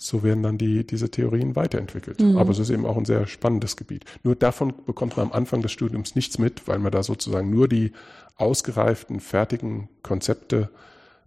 so werden dann die, diese Theorien weiterentwickelt. Mhm. Aber es ist eben auch ein sehr spannendes Gebiet. Nur davon bekommt man am Anfang des Studiums nichts mit, weil man da sozusagen nur die ausgereiften, fertigen Konzepte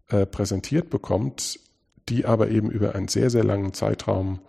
äh, präsentiert bekommt, die aber eben über einen sehr, sehr langen Zeitraum,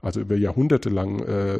also über Jahrhunderte lang, äh,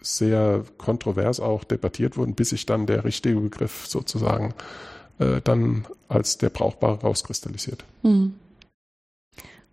sehr kontrovers auch debattiert wurden, bis sich dann der richtige Begriff sozusagen äh, dann als der brauchbare rauskristallisiert. Mhm.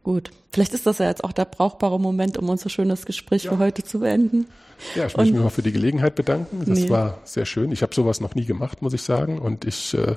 Gut, vielleicht ist das ja jetzt auch der brauchbare Moment, um unser schönes Gespräch ja. für heute zu beenden. Ja, ich möchte mich mal für die Gelegenheit bedanken. Das nee. war sehr schön. Ich habe sowas noch nie gemacht, muss ich sagen. Und ich äh,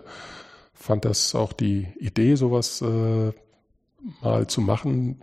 fand das auch die Idee, sowas äh, mal zu machen,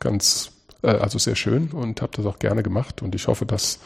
ganz, äh, also sehr schön und habe das auch gerne gemacht. Und ich hoffe, dass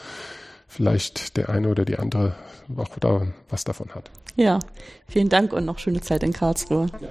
vielleicht der eine oder die andere auch da was davon hat. Ja, vielen Dank und noch schöne Zeit in Karlsruhe. Ja.